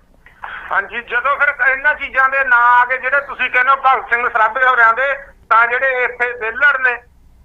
ਹਾਂਜੀ, ਜਦੋਂ ਫਿਰ ਇਹਨਾਂ ਚੀਜ਼ਾਂ ਦੇ ਨਾਂ ਆ ਕੇ ਜਿਹੜੇ ਤੁਸੀਂ ਕਹਿੰਦੇ ਹੋ ਭਗਤ ਸਿੰਘ ਸਰਾਭੇ ਹੋਰਿਆਂ ਦੇ, ਤਾਂ ਜਿਹੜੇ ਇੱਥੇ ਬੇਲੜ ਨੇ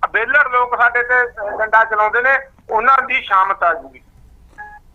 ਆਹ ਬੇਲੜ ਲੋਕ ਸਾਡੇ ਤੇ ਡੰਡਾ ਚਲਾਉਂਦੇ ਨੇ, ਉਹਨਾਂ ਦੀ ਸ਼ਾਮਤ ਆ ਜੂਗੀ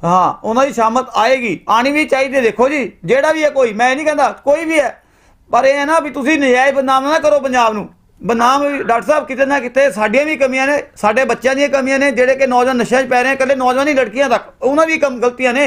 ਹਾਂ ਉਹਨਾਂ ਦੀ ਸ਼ਾਮਤ ਆਏਗੀ। ਆਣੀ ਵੀ ਚਾਹੀਦੀ। ਦੇਖੋ ਜੀ ਜਿਹੜਾ ਵੀ ਹੈ ਕੋਈ ਮੈਂ ਨਹੀਂ ਕਹਿੰਦਾ ਕੋਈ ਵੀ ਹੈ। ਪਰ ਇਹ ਹੈ ਨਾ ਵੀ ਤੁਸੀਂ ਨਜਾਇਜ਼ ਬਦਨਾਮ ਨਾ ਕਰੋ ਪੰਜਾਬ ਨੂੰ। ਬਦਨਾਮ ਵੀ ਡਾਕਟਰ ਸਾਹਿਬ ਕਿਤੇ ਨਾ ਕਿਤੇ ਸਾਡੀਆਂ ਵੀ ਕਮੀਆਂ ਨੇ ਸਾਡੇ ਬੱਚਿਆਂ ਦੀਆਂ ਕਮੀਆਂ ਨੇ ਜਿਹੜੇ ਕਿ ਨੌਜਵਾਨ ਨਸ਼ਿਆਂ 'ਚ ਪੈ ਰਹੇ ਆ ਇਕੱਲੇ ਨੌਜਵਾਨ ਹੀ ਲੜਕੀਆਂ ਤੱਕ ਉਹਨਾਂ ਦੀ ਕਮ ਗਲਤੀਆਂ ਨੇ।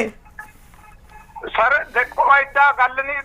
ਸਰ ਦੇਖੋ ਐਡਾ ਗੱਲ ਨਹੀਂ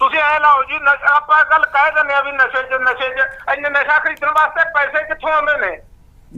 ਤੁਸੀਂ ਐ ਲਾਓ ਜੀ ਆਪਾਂ ਗੱਲ ਕਹਿ ਦਿੰਦੇ ਆ ਵੀ ਨਸ਼ੇ 'ਚ ਨਸ਼ੇ 'ਚ ਇੰਨੇ ਨਸ਼ਾ ਖਰੀਦਣ ਵਾਸਤੇ ਪੈਸੇ ਕਿੱਥੋਂ ਆਉਂਦੇ ਨੇ?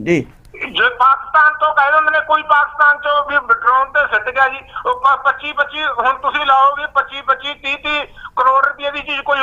ਜੀ। ਜੇ ਪਾਕਿਸਤਾਨ ਤੋਂ ਕਹਿ ਦਿੰਦੇ ਨੇ ਕੋਈ ਪਾਕਿਸਤਾਨ ਚੋਂ ਵੀ ਡਰੋਨ ਤੇ ਸਿੱਟ ਗਿਆ ਜੀ ਉਹ 25 25 ਹੁਣ ਤੁਸੀਂ ਲਾਓਗੇ 25 25 30 30 ਕਰੋੜ ਰੁਪਏ ਦੀ ਚੀਜ਼ ਕੋਈ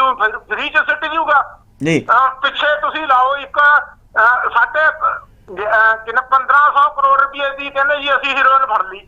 ਫ੍ਰੀ ਚ ਸਿੱਟ ਜੂਗਾ। ਜੀ ਪਿੱਛੇ ਤੁਸੀਂ ਲਾਓ ਇੱਕ ਸਾਡੇ ਕਿੰਨਾ 1500 ਕਰੋੜ ਰੁਪਏ ਦੀ ਕਹਿੰਦੇ ਜੀ ਅਸੀਂ ਹੀਰੋਇਨ ਫੜ ਲਈ।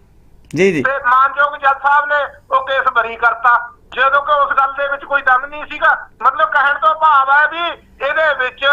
ਜੀ ਜੀ। ਤੇ ਮਾਨਯੋਗ ਜੱਜ ਸਾਹਿਬ ਨੇ ਉਹ ਕੇਸ ਬਰੀ ਕਰਤਾ। ਜਦੋਂ ਕਿ ਉਸ ਗੱਲ ਦੇ ਵਿੱਚ ਕੋਈ ਦਮ ਨਹੀਂ ਸੀਗਾ। ਮਤਲਬ ਕਹਿਣ ਤੋਂ ਭਾਵ ਹੈ ਵੀ ਇਹਦੇ ਵਿੱਚ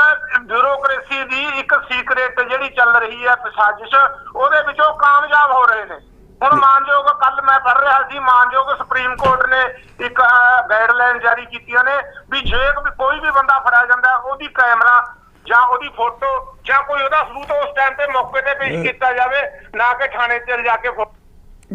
ਬਿਊਰੋਕ੍ਰੇਸੀ ਦੀ ਇੱਕ ਸੀਕ੍ਰੇਟ ਜਿਹੜੀ ਚੱਲ ਰਹੀ ਹੈ ਸਾਜ਼ਿਸ਼ ਉਹਦੇ ਵਿੱਚ ਉਹ ਕਾਮਯਾਬ ਹੋ ਰਹੇ ਨੇ। ਹੁਣ ਮਾਨਯੋਗ ਕੱਲ ਮੈਂ ਪੜ੍ਹ ਰਿਹਾ ਸੀ ਮਾਨਯੋਗ ਸੁਪਰੀਮ ਕੋਰਟ ਨੇ ਇੱਕ ਗਾਈਡਲਾਈਨ ਜਾਰੀ ਕੀਤੀਆਂ ਨੇ ਵੀ ਜੇ ਕੋਈ ਵੀ ਬੰਦਾ ਫੜਿਆ ਜਾਂਦਾ ਉਹਦੀ ਕੈਮਰਾ ਜਾਂ ਉਹਦੀ ਫੋਟੋ ਜਾਂ ਕੋਈ ਉਹਦਾ ਸਬੂਤ ਉਸ ਟਾਈਮ ਤੇ ਮੌਕੇ ਤੇ ਪੇਸ਼ ਕੀਤਾ ਜਾਵੇ ਨਾ ਕਿ ਥਾਣੇ ਤੇ ਜਾ ਕੇ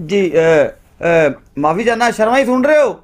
ਜੀ ਮਾਫੀ ਚਾਹਨਾ ਸ਼ਰਮਾ ਜੀ ਸੁਣ ਰਹੇ ਹੋ?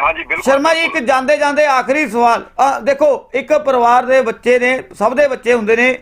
ਹਾਂਜੀ ਬਿਲਕੁਲ ਸ਼ਰਮਾ ਜੀ ਇੱਕ ਜਾਂਦੇ ਜਾਂਦੇ ਆਖਰੀ ਸਵਾਲ। ਅ, ਦੇਖੋ ਇੱਕ ਪਰਿਵਾਰ ਦੇ ਬੱਚੇ ਨੇ ਸਭ ਦੇ ਬੱਚੇ ਹੁੰਦੇ ਨੇ।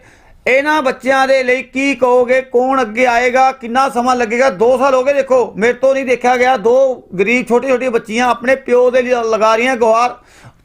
ਇਹਨਾਂ ਬੱਚਿਆਂ ਦੇ ਲਈ ਕੀ ਕਹੋਗੇ? ਕੌਣ ਅੱਗੇ ਆਏਗਾ? ਕਿੰਨਾ ਸਮਾਂ ਲੱਗੇਗਾ? 2 ਸਾਲ ਹੋ ਗਏ ਦੇਖੋ ਮੇਰੇ ਤੋਂ ਨਹੀਂ ਦੇਖਿਆ ਗਿਆ। ਦੋ ਗਰੀਬ ਛੋਟੀ ਛੋਟੀ ਬੱਚੀਆਂ ਆਪਣੇ ਪਿਓ ਦੇ ਲਈ ਲਗਾ ਰਹੀਆਂ ਗਵਾਰ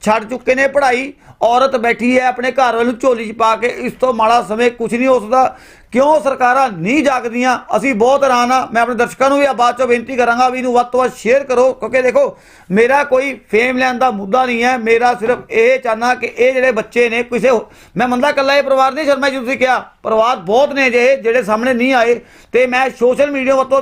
ਛੱਡ ਚੁੱਕੇ ਨੇ ਪੜ੍ਹਾਈ। ਔਰਤ ਬੈਠੀ ਹੈ ਆਪਣੇ ਘਰ ਵਾਲੇ ਨੂੰ ਝੋਲੀ 'ਚ ਪਾ ਕੇ ਇਸ ਤੋਂ ਮਾੜਾ ਸਮੇਂ ਕੁਝ ਨਹੀਂ ਹੋ ਸਕਦਾ। ਕਿਉਂ ਸਰਕਾਰਾਂ ਨਹੀਂ ਜਾਗਦੀਆਂ? ਅਸੀਂ ਬਹੁਤ ਹੈਰਾਨ ਆ ਮੈਂ ਆਪਣੇ ਦਰਸ਼ਕਾਂ ਨੂੰ ਵੀ ਆ ਬਾਅਦ ਚੋਂ ਬੇਨਤੀ ਕਰਾਂਗਾ ਵੀ ਇਹਨੂੰ ਵੱਧ ਤੋਂ ਵੱਧ ਸ਼ੇਅਰ ਕਰੋ। ਕਿਉਂਕਿ ਦੇਖੋ, ਮੇਰਾ ਕੋਈ ਫੇਮ ਲੈਣ ਦਾ ਮੁੱਦਾ ਨਹੀਂ ਹੈ। ਮੇਰਾ ਸਿਰਫ ਇਹ ਚਾਹਨਾ ਕਿ ਇਹ ਜਿਹੜੇ ਬੱਚੇ ਨੇ, ਕਿਸੇ ਹੋ- ਮੈਂ ਮੰਨਦਾ ਇਕੱਲਾ ਇਹ ਪਰਿਵਾਰ ਨਹੀਂ ਸ਼ਰਮਾ ਜੀ, ਤੁਸੀਂ ਕਿਹਾ। ਪਰਿਵਾਰ ਬਹੁਤ ਨੇ ਜੇ ਜਿਹੜੇ ਸਾਹਮਣੇ ਨਹੀਂ ਆਏ। ਤੇ ਮੈਂ ਸੋਸ਼ਲ ਮੀਡੀਆ ਵੱਲੋਂ ਤੋਂ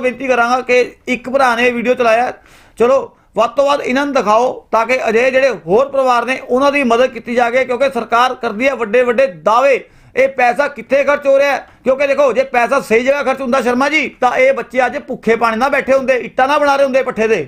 ਬੇਨਤੀ ਕਰਾਂਗਾ ਕਿ ਇੱਕ ਭਰਾ ਨੇ ਵੀਡੀਓ ਚਲਾਇਆ। ਚਲੋ, ਵੱਧ ਤੋਂ ਵੱਧ ਇਹਨਾਂ ਨੂੰ ਦਿਖਾਓ ਤਾਂ ਕਿ ਅਜੇ ਜਿਹੜੇ ਹੋਰ ਪਰਿਵਾਰ ਨੇ, ਉਹਨਾਂ ਦੀ ਮਦਦ ਕੀਤੀ ਜਾਵੇ। ਕਿਉਂਕਿ ਸਰਕਾਰ ਕਰਦੀ ਹੈ ਵੱਡੇ ਵੱਡੇ ਦਾਅਵੇ। ਇਹ ਪੈਸਾ ਕਿੱਥੇ ਖਰਚ ਹੋ ਰਿਹਾ? ਕਿਉਂਕਿ ਦੇਖੋ, ਜੇ ਪੈਸਾ ਸਹੀ ਜਗ੍ਹਾ ਖਰਚ ਹੁੰਦਾ ਸ਼ਰਮਾ ਜੀ, ਤਾਂ ਇਹ ਬੱਚੇ ਅੱਜ ਭੁੱਖੇ ਪਾਣੀ ਨਾਲ ਬੈਠੇ ਹੁੰਦੇ, ਇੱਟਾਂ ਨਾ ਬਣਾ ਰਹੇ ਹੁੰਦੇ ਪੱਠੇ ਦੇ।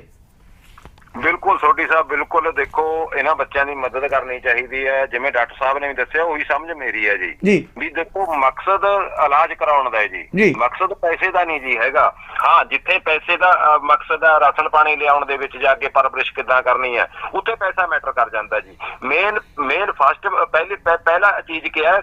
ਬਿਲਕੁਲ ਸੋਢੀ ਸਾਹਿਬ ਬਿਲਕੁਲ ਦੇਖੋ ਇਹਨਾਂ ਬੱਚਿਆਂ ਦੀ ਮਦਦ ਕਰਨੀ ਚਾਹੀਦੀ ਹੈ। ਜਿਵੇਂ ਡਾਕਟਰ ਸਾਹਿਬ ਨੇ ਵੀ ਦੱਸਿਆ ਉਹੀ ਸਮਝ ਮੇਰੀ ਹੈ ਜੀ। ਵੀ ਦੇਖੋ ਮਕਸਦ ਇਲਾਜ ਕਰਾਉਣ ਦਾ ਹੈ ਜੀ। ਮਕਸਦ ਪੈਸੇ ਦਾ ਨਹੀਂ ਜੀ ਹੈਗਾ। ਹਾਂ ਜਿੱਥੇ ਪੈਸੇ ਦਾ ਮਕਸਦ ਹੈ ਰਾਸ਼ਨ ਪਾਣੀ ਲਿਆਉਣ ਦੇ ਵਿੱਚ ਜਾ ਕੇ ਪਰਵਰਿਸ਼ ਕਿੱਦਾਂ ਕਰਨੀ ਹੈ ਉੱਥੇ ਪੈਸਾ ਮੈਟਰ ਕਰ ਜਾਂਦਾ ਜੀ। ਮੇਨ ਮੇਨ ਫਸਟ ਪਹਿਲੀ ਪਹਿ- ਪਹਿਲਾ ਚੀਜ਼ ਕੀ ਹੈ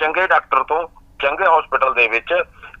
ਚੰਗੇ ਡਾਕਟਰ ਤੋਂ ਚੰਗੇ ਹਸਪੀਟਲ ਦੇ ਵਿੱਚ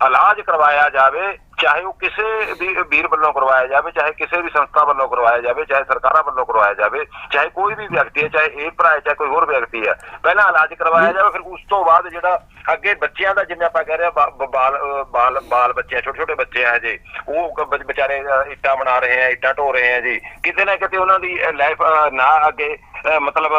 ਇਲਾਜ ਕਰਵਾਇਆ ਜਾਵੇ। ਚਾਹੇ ਉਹ ਕਿਸੇ ਵੀ ਵੀਰ ਵੱਲੋਂ ਕਰਵਾਇਆ ਜਾਵੇ ਚਾਹੇ ਕਿਸੇ ਵੀ ਸੰਸਥਾ ਵੱਲੋਂ ਕਰਵਾਇਆ ਜਾਵੇ ਚਾਹੇ ਸਰਕਾਰਾਂ ਵੱਲੋਂ ਕਰਵਾਇਆ ਜਾਵੇ ਚਾਹੇ ਕੋਈ ਵੀ ਵਿਅਕਤੀ ਹੈ ਚਾਹੇ ਇਹ ਭਰਾ ਹੈ ਚਾਹੇ ਕੋਈ ਹੋਰ ਵਿਅਕਤੀ ਹੈ ਪਹਿਲਾਂ ਇਲਾਜ ਕਰਵਾਇਆ ਜਾਵੇ ਫਿਰ ਉਸ ਤੋਂ ਬਾਅਦ ਜਿਹੜਾ ਅੱਗੇ ਬੱਚਿਆਂ ਦਾ ਜਿਵੇਂ ਆਪਾਂ ਕਹਿ ਰਹੇ ਹਾਂ ਬਾ- ਬਾਲ ਬਾਲ ਬਾਲ ਬੱਚੇ ਆ, ਛੋਟੇ ਛੋਟੇ ਬੱਚੇ ਆ ਹਜੇ ਉਹ ਵਿਚਾਰੇ ਇੱਟਾਂ ਬਣਾ ਰਹੇ ਆ ਇੱਟਾਂ ਢੋ ਰਹੇ ਆ ਜੀ ਕਿਤੇ ਨਾ ਕਿਤੇ ਉਹਨਾਂ ਦੀ ਲਾਈਫ ਨਾ ਅੱਗੇ ਮਤਲਬ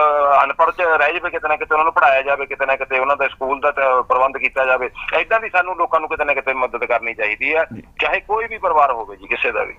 ਅਨਪੜ੍ਹ ਚ ਰਹਿ ਜਾਵੇ ਕਿਤੇ ਨਾ ਕਿਤੇ ਉਹਨਾਂ ਨੂੰ ਪੜਾਇਆ ਜਾਵੇ ਕਿਤੇ ਨਾ ਕਿਤੇ ਉਹਨਾਂ ਦੇ ਸਕੂਲ ਦਾ ਪ੍ਰਬੰਧ ਕੀਤਾ ਜਾਵੇ ਐਦਾਂ ਦੀ ਸਾਨੂੰ ਲੋਕਾਂ ਨੂੰ ਕਿਤੇ ਨਾ ਕਿਤੇ ਮਦਦ ਕਰਨੀ ਚਾਹੀਦੀ ਹੈ ਚਾਹੇ ਕੋਈ ਵੀ ਪਰਿਵਾਰ ਹੋਵੇ ਜੀ ਕਿਸੇ ਦਾ ਵੀ।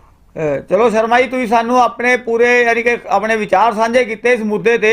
ਚਲੋ ਸ਼ਰਮਾ ਜੀ ਤੁਸੀਂ ਸਾਨੂੰ ਆਪਣੇ ਪੂਰੇ ਯਾਨੀ ਕਿ ਆਪਣੇ ਵਿਚਾਰ ਸਾਂਝੇ ਕੀਤੇ ਇਸ ਮੁੱਦੇ ਤੇ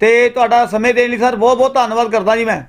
ਤੇ ਤੁਹਾਡਾ ਸਮੇਂ ਦੇਣ ਲਈ ਸਰ ਬਹੁਤ ਬਹੁਤ ਧੰਨਵਾਦ ਕਰਦਾ ਜੀ ਮੈਂ।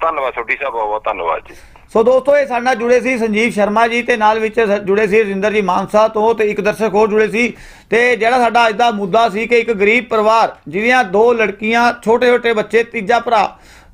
ਧੰਨਵਾਦ ਛੋਟੀ ਸਾਹਿਬ ਬਹੁਤ ਬਹੁਤ ਧੰਨਵਾਦ ਜੀ। ਸੋ ਦੋਸਤੋ, ਇਹ ਸਾਡੇ ਨਾਲ ਜੁੜੇ ਸੀ ਸੰਜੀਵ ਸ਼ਰਮਾ ਜੀ ਤੇ ਨਾਲ ਵਿੱਚ ਸ- ਜੁੜੇ ਸੀ ਰਜਿੰਦਰ ਜੀ ਮਾਨਸਾ ਤੋਂ ਤੇ ਇੱਕ ਦਰਸ਼ਕ ਹੋਰ ਜੁੜੇ ਸੀ ਤੇ ਜਿਹੜਾ ਸਾਡਾ ਅੱਜ ਦਾ ਮੁੱਦਾ ਸੀ ਕਿ ਇੱਕ ਗਰੀਬ ਪਰਿਵਾਰ ਜਿਹਦੀਆਂ ਦੋ ਲੜਕੀਆਂ ਛੋਟੇ ਛੋਟੇ ਬੱਚੇ, ਤੀਜਾ ਭਰਾ,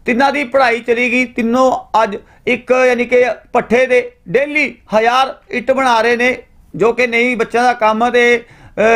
ਤਿੰਨਾਂ ਦੀ ਪੜ੍ਹਾਈ ਚਲੀ ਗਈ, ਤਿੰਨੋਂ ਅੱਜ ਇੱਕ ਯਾਨੀ ਕਿ ਪੱਠੇ ਦੇ ਡੇਲੀ ਹਜ਼ਾਰ ਇੱਟ ਬਣਾ ਰਹੇ ਨੇ, ਜੋ ਕਿ ਨਹੀਂ, ਬੱਚਿਆਂ ਦਾ ਕੰਮ ਹੈ ਤੇ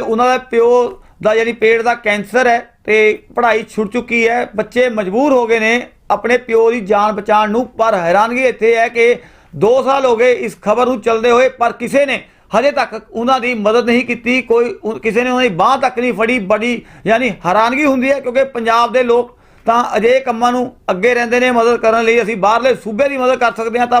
ਉਹਨਾਂ ਦਾ ਪਿਓ ਦਾ ਯਾਨੀ ਪੇਟ ਦਾ ਕੈਂਸਰ ਹੈ ਤੇ ਪੜ੍ਹਾਈ ਛੁੱਟ ਚੁੱਕੀ ਹੈ, ਬੱਚੇ ਮਜਬੂਰ ਹੋ ਗਏ ਨੇ ਆਪਣੇ ਪਿਓ ਦੀ ਜਾਨ ਬਚਾਉਣ ਨੂੰ ਪਰ ਹੈਰਾਨਗੀ ਇੱਥੇ ਹੈ ਕਿ 2 ਸਾਲ ਹੋ ਗਏ ਇਸ ਖਬਰ ਨੂੰ ਚੱਲਦੇ ਹੋਏ, ਪਰ ਕਿਸੇ ਨੇ ਹਜੇ ਤੱਕ ਉਹਨਾਂ ਦੀ ਮਦਦ ਨਹੀਂ ਕੀਤੀ, ਕੋਈ ਕਿਸੇ ਨੇ ਉਹਨਾਂ ਦੀ ਬਾਹ ਤੱਕ ਨਹੀਂ ਫੜੀ, ਬੜੀ ਯਾਨੀ ਹੈਰਾਨਗੀ ਹੁੰਦੀ ਹੈ ਕਿਉਂਕਿ ਪੰਜਾਬ ਦੇ ਲੋਕ ਤਾਂ ਅਜੇ ਕੰਮਾਂ ਨੂੰ ਅੱਗੇ ਰਹਿੰਦੇ ਨੇ ਮਦਦ ਕਰਨ ਲਈ ਅਸੀਂ ਬਾਹਰਲੇ ਸੂਬੇ ਦੀ ਮਦਦ ਕਰ ਸਕਦੇ ਹਾਂ ਤਾਂ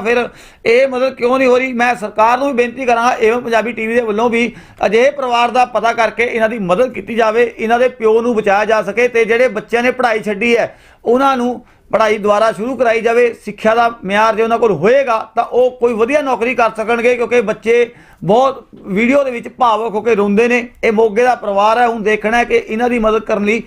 ਫਿਰ ਇਹ ਮਦਦ ਕਿਉਂ ਨਹੀਂ ਹੋ ਰਹੀ? ਮੈਂ ਸਰਕਾਰ ਨੂੰ ਵੀ ਬੇਨਤੀ ਕਰਾਂਗਾ, ਏਵਮ ਪੰਜਾਬੀ ਟੀਵੀ ਦੇ ਵੱਲੋਂ ਵੀ ਅਜੇ ਪਰਿਵਾਰ ਦਾ ਪਤਾ ਕਰਕੇ ਇਹਨਾਂ ਦੀ ਮਦਦ ਕੀਤੀ ਜਾਵੇ, ਇਹਨਾਂ ਦੇ ਪਿਓ ਨੂੰ ਬਚਾਇਆ ਜਾ ਸਕੇ ਤੇ ਜਿਹੜੇ ਬੱਚਿਆਂ ਨੇ ਪੜ੍ਹਾਈ ਛੱਡੀ ਹੈ, ਉਹਨਾਂ ਨੂੰ ਪੜ੍ਹਾਈ ਦੁਆਰਾ ਸ਼ੁਰੂ ਕਰਾਈ ਜਾਵੇ, ਸਿੱਖਿਆ ਦਾ ਮਿਆਰ ਜੇ ਉਹਨਾਂ ਕੋਲ ਹੋਏਗਾ ਤਾਂ ਉਹ ਕੋਈ ਵਧੀਆ ਨੌਕਰੀ ਕਰ ਸਕਣਗੇ ਕਿਉਂਕਿ ਬੱਚੇ ਬਹੁਤ ਵੀਡੀਓ ਦੇ ਵਿੱਚ ਭਾਵਕ ਹੋ ਕੇ ਰੋਂਦੇ ਨੇ। ਇਹ ਮੋਗੇ ਦਾ ਪਰਿਵਾਰ ਹੈ, ਹੁਣ ਦੇਖਣਾ ਹੈ ਕਿ ਇਹਨਾਂ ਦੀ ਮਦਦ ਕਰਨ ਲਈ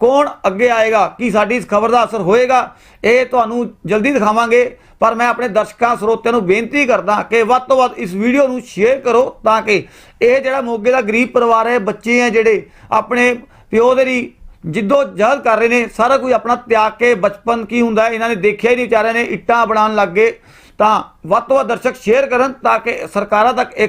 ਕੌਣ ਅੱਗੇ ਆਏਗਾ? ਕੀ ਸਾਡੀ ਇਸ ਖਬਰ ਦਾ ਅਸਰ ਹੋਏਗਾ? ਇਹ ਤੁਹਾਨੂੰ ਜਲਦੀ ਦਿਖਾਵਾਂਗੇ, ਪਰ ਮੈਂ ਆਪਣੇ ਦਰਸ਼ਕਾਂ, ਸਰੋਤਿਆਂ ਨੂੰ ਬੇਨਤੀ ਕਰਦਾ ਕਿ ਵੱਧ ਤੋਂ ਵੱਧ ਇਸ ਵੀਡੀਓ ਨੂੰ ਸ਼ੇਅਰ ਕਰੋ ਤਾਂ ਕਿ ਇਹ ਜਿਹੜਾ ਮੋਗੇ ਦਾ ਗਰੀਬ ਪਰਿਵਾਰ ਹੈ, ਬੱਚੇ ਹੈ ਜਿਹੜੇ ਆਪਣੇ ਪਿਓ ਦੇ ਲਈ ਜਿੱਦੋ ਜਹਿਦ ਕਰ ਰਹੇ ਨੇ, ਸਾਰਾ ਕੁਝ ਆਪਣਾ ਤਿਆਗ ਕੇ ਬਚਪਨ ਕੀ ਹੁੰਦਾ ਇਹਨਾਂ ਨੇ ਦੇਖਿਆ ਹੀ ਨਹੀਂ, ਵਿਚਾਰਿਆਂ ਨੇ ਇੱਟਾਂ ਬਣਾਉਣ ਲੱਗ ਗਏ। ਤਾਂ ਵੱਧ ਤੋਂ ਵੱਧ ਦਰਸ਼ਕ ਸ਼ੇਅਰ ਕਰਨ ਤਾਂ ਕਿ ਸਰਕਾਰਾਂ ਤੱਕ ਇਹ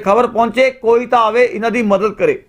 ਖਬਰ ਪਹੁੰਚੇ, ਕੋਈ ਤਾਂ ਆਵੇ, ਇਹਨਾਂ ਦੀ ਮਦਦ ਕਰੇ।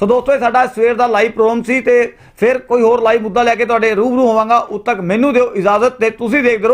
ਸੋ ਦੋਸਤੋ, ਇਹ ਸਾਡਾ ਸਵੇਰ ਦਾ ਲਾਈਵ ਪ੍ਰੋਗਰਾਮ ਸੀ ਤੇ ਫਿਰ ਕੋਈ ਹੋਰ ਲਾਈਵ ਮੁੱਦਾ ਲੈ ਕੇ ਤੁਹਾਡੇ ਰੂਬਰੂ ਹੋਵਾਂਗਾ। ਉਦ ਤੱਕ ਮੈਨੂੰ ਦਿਓ ਇਜਾਜ਼ਤ ਤੇ ਤੁਸੀਂ ਦੇਖਦੇ ਰਹੋ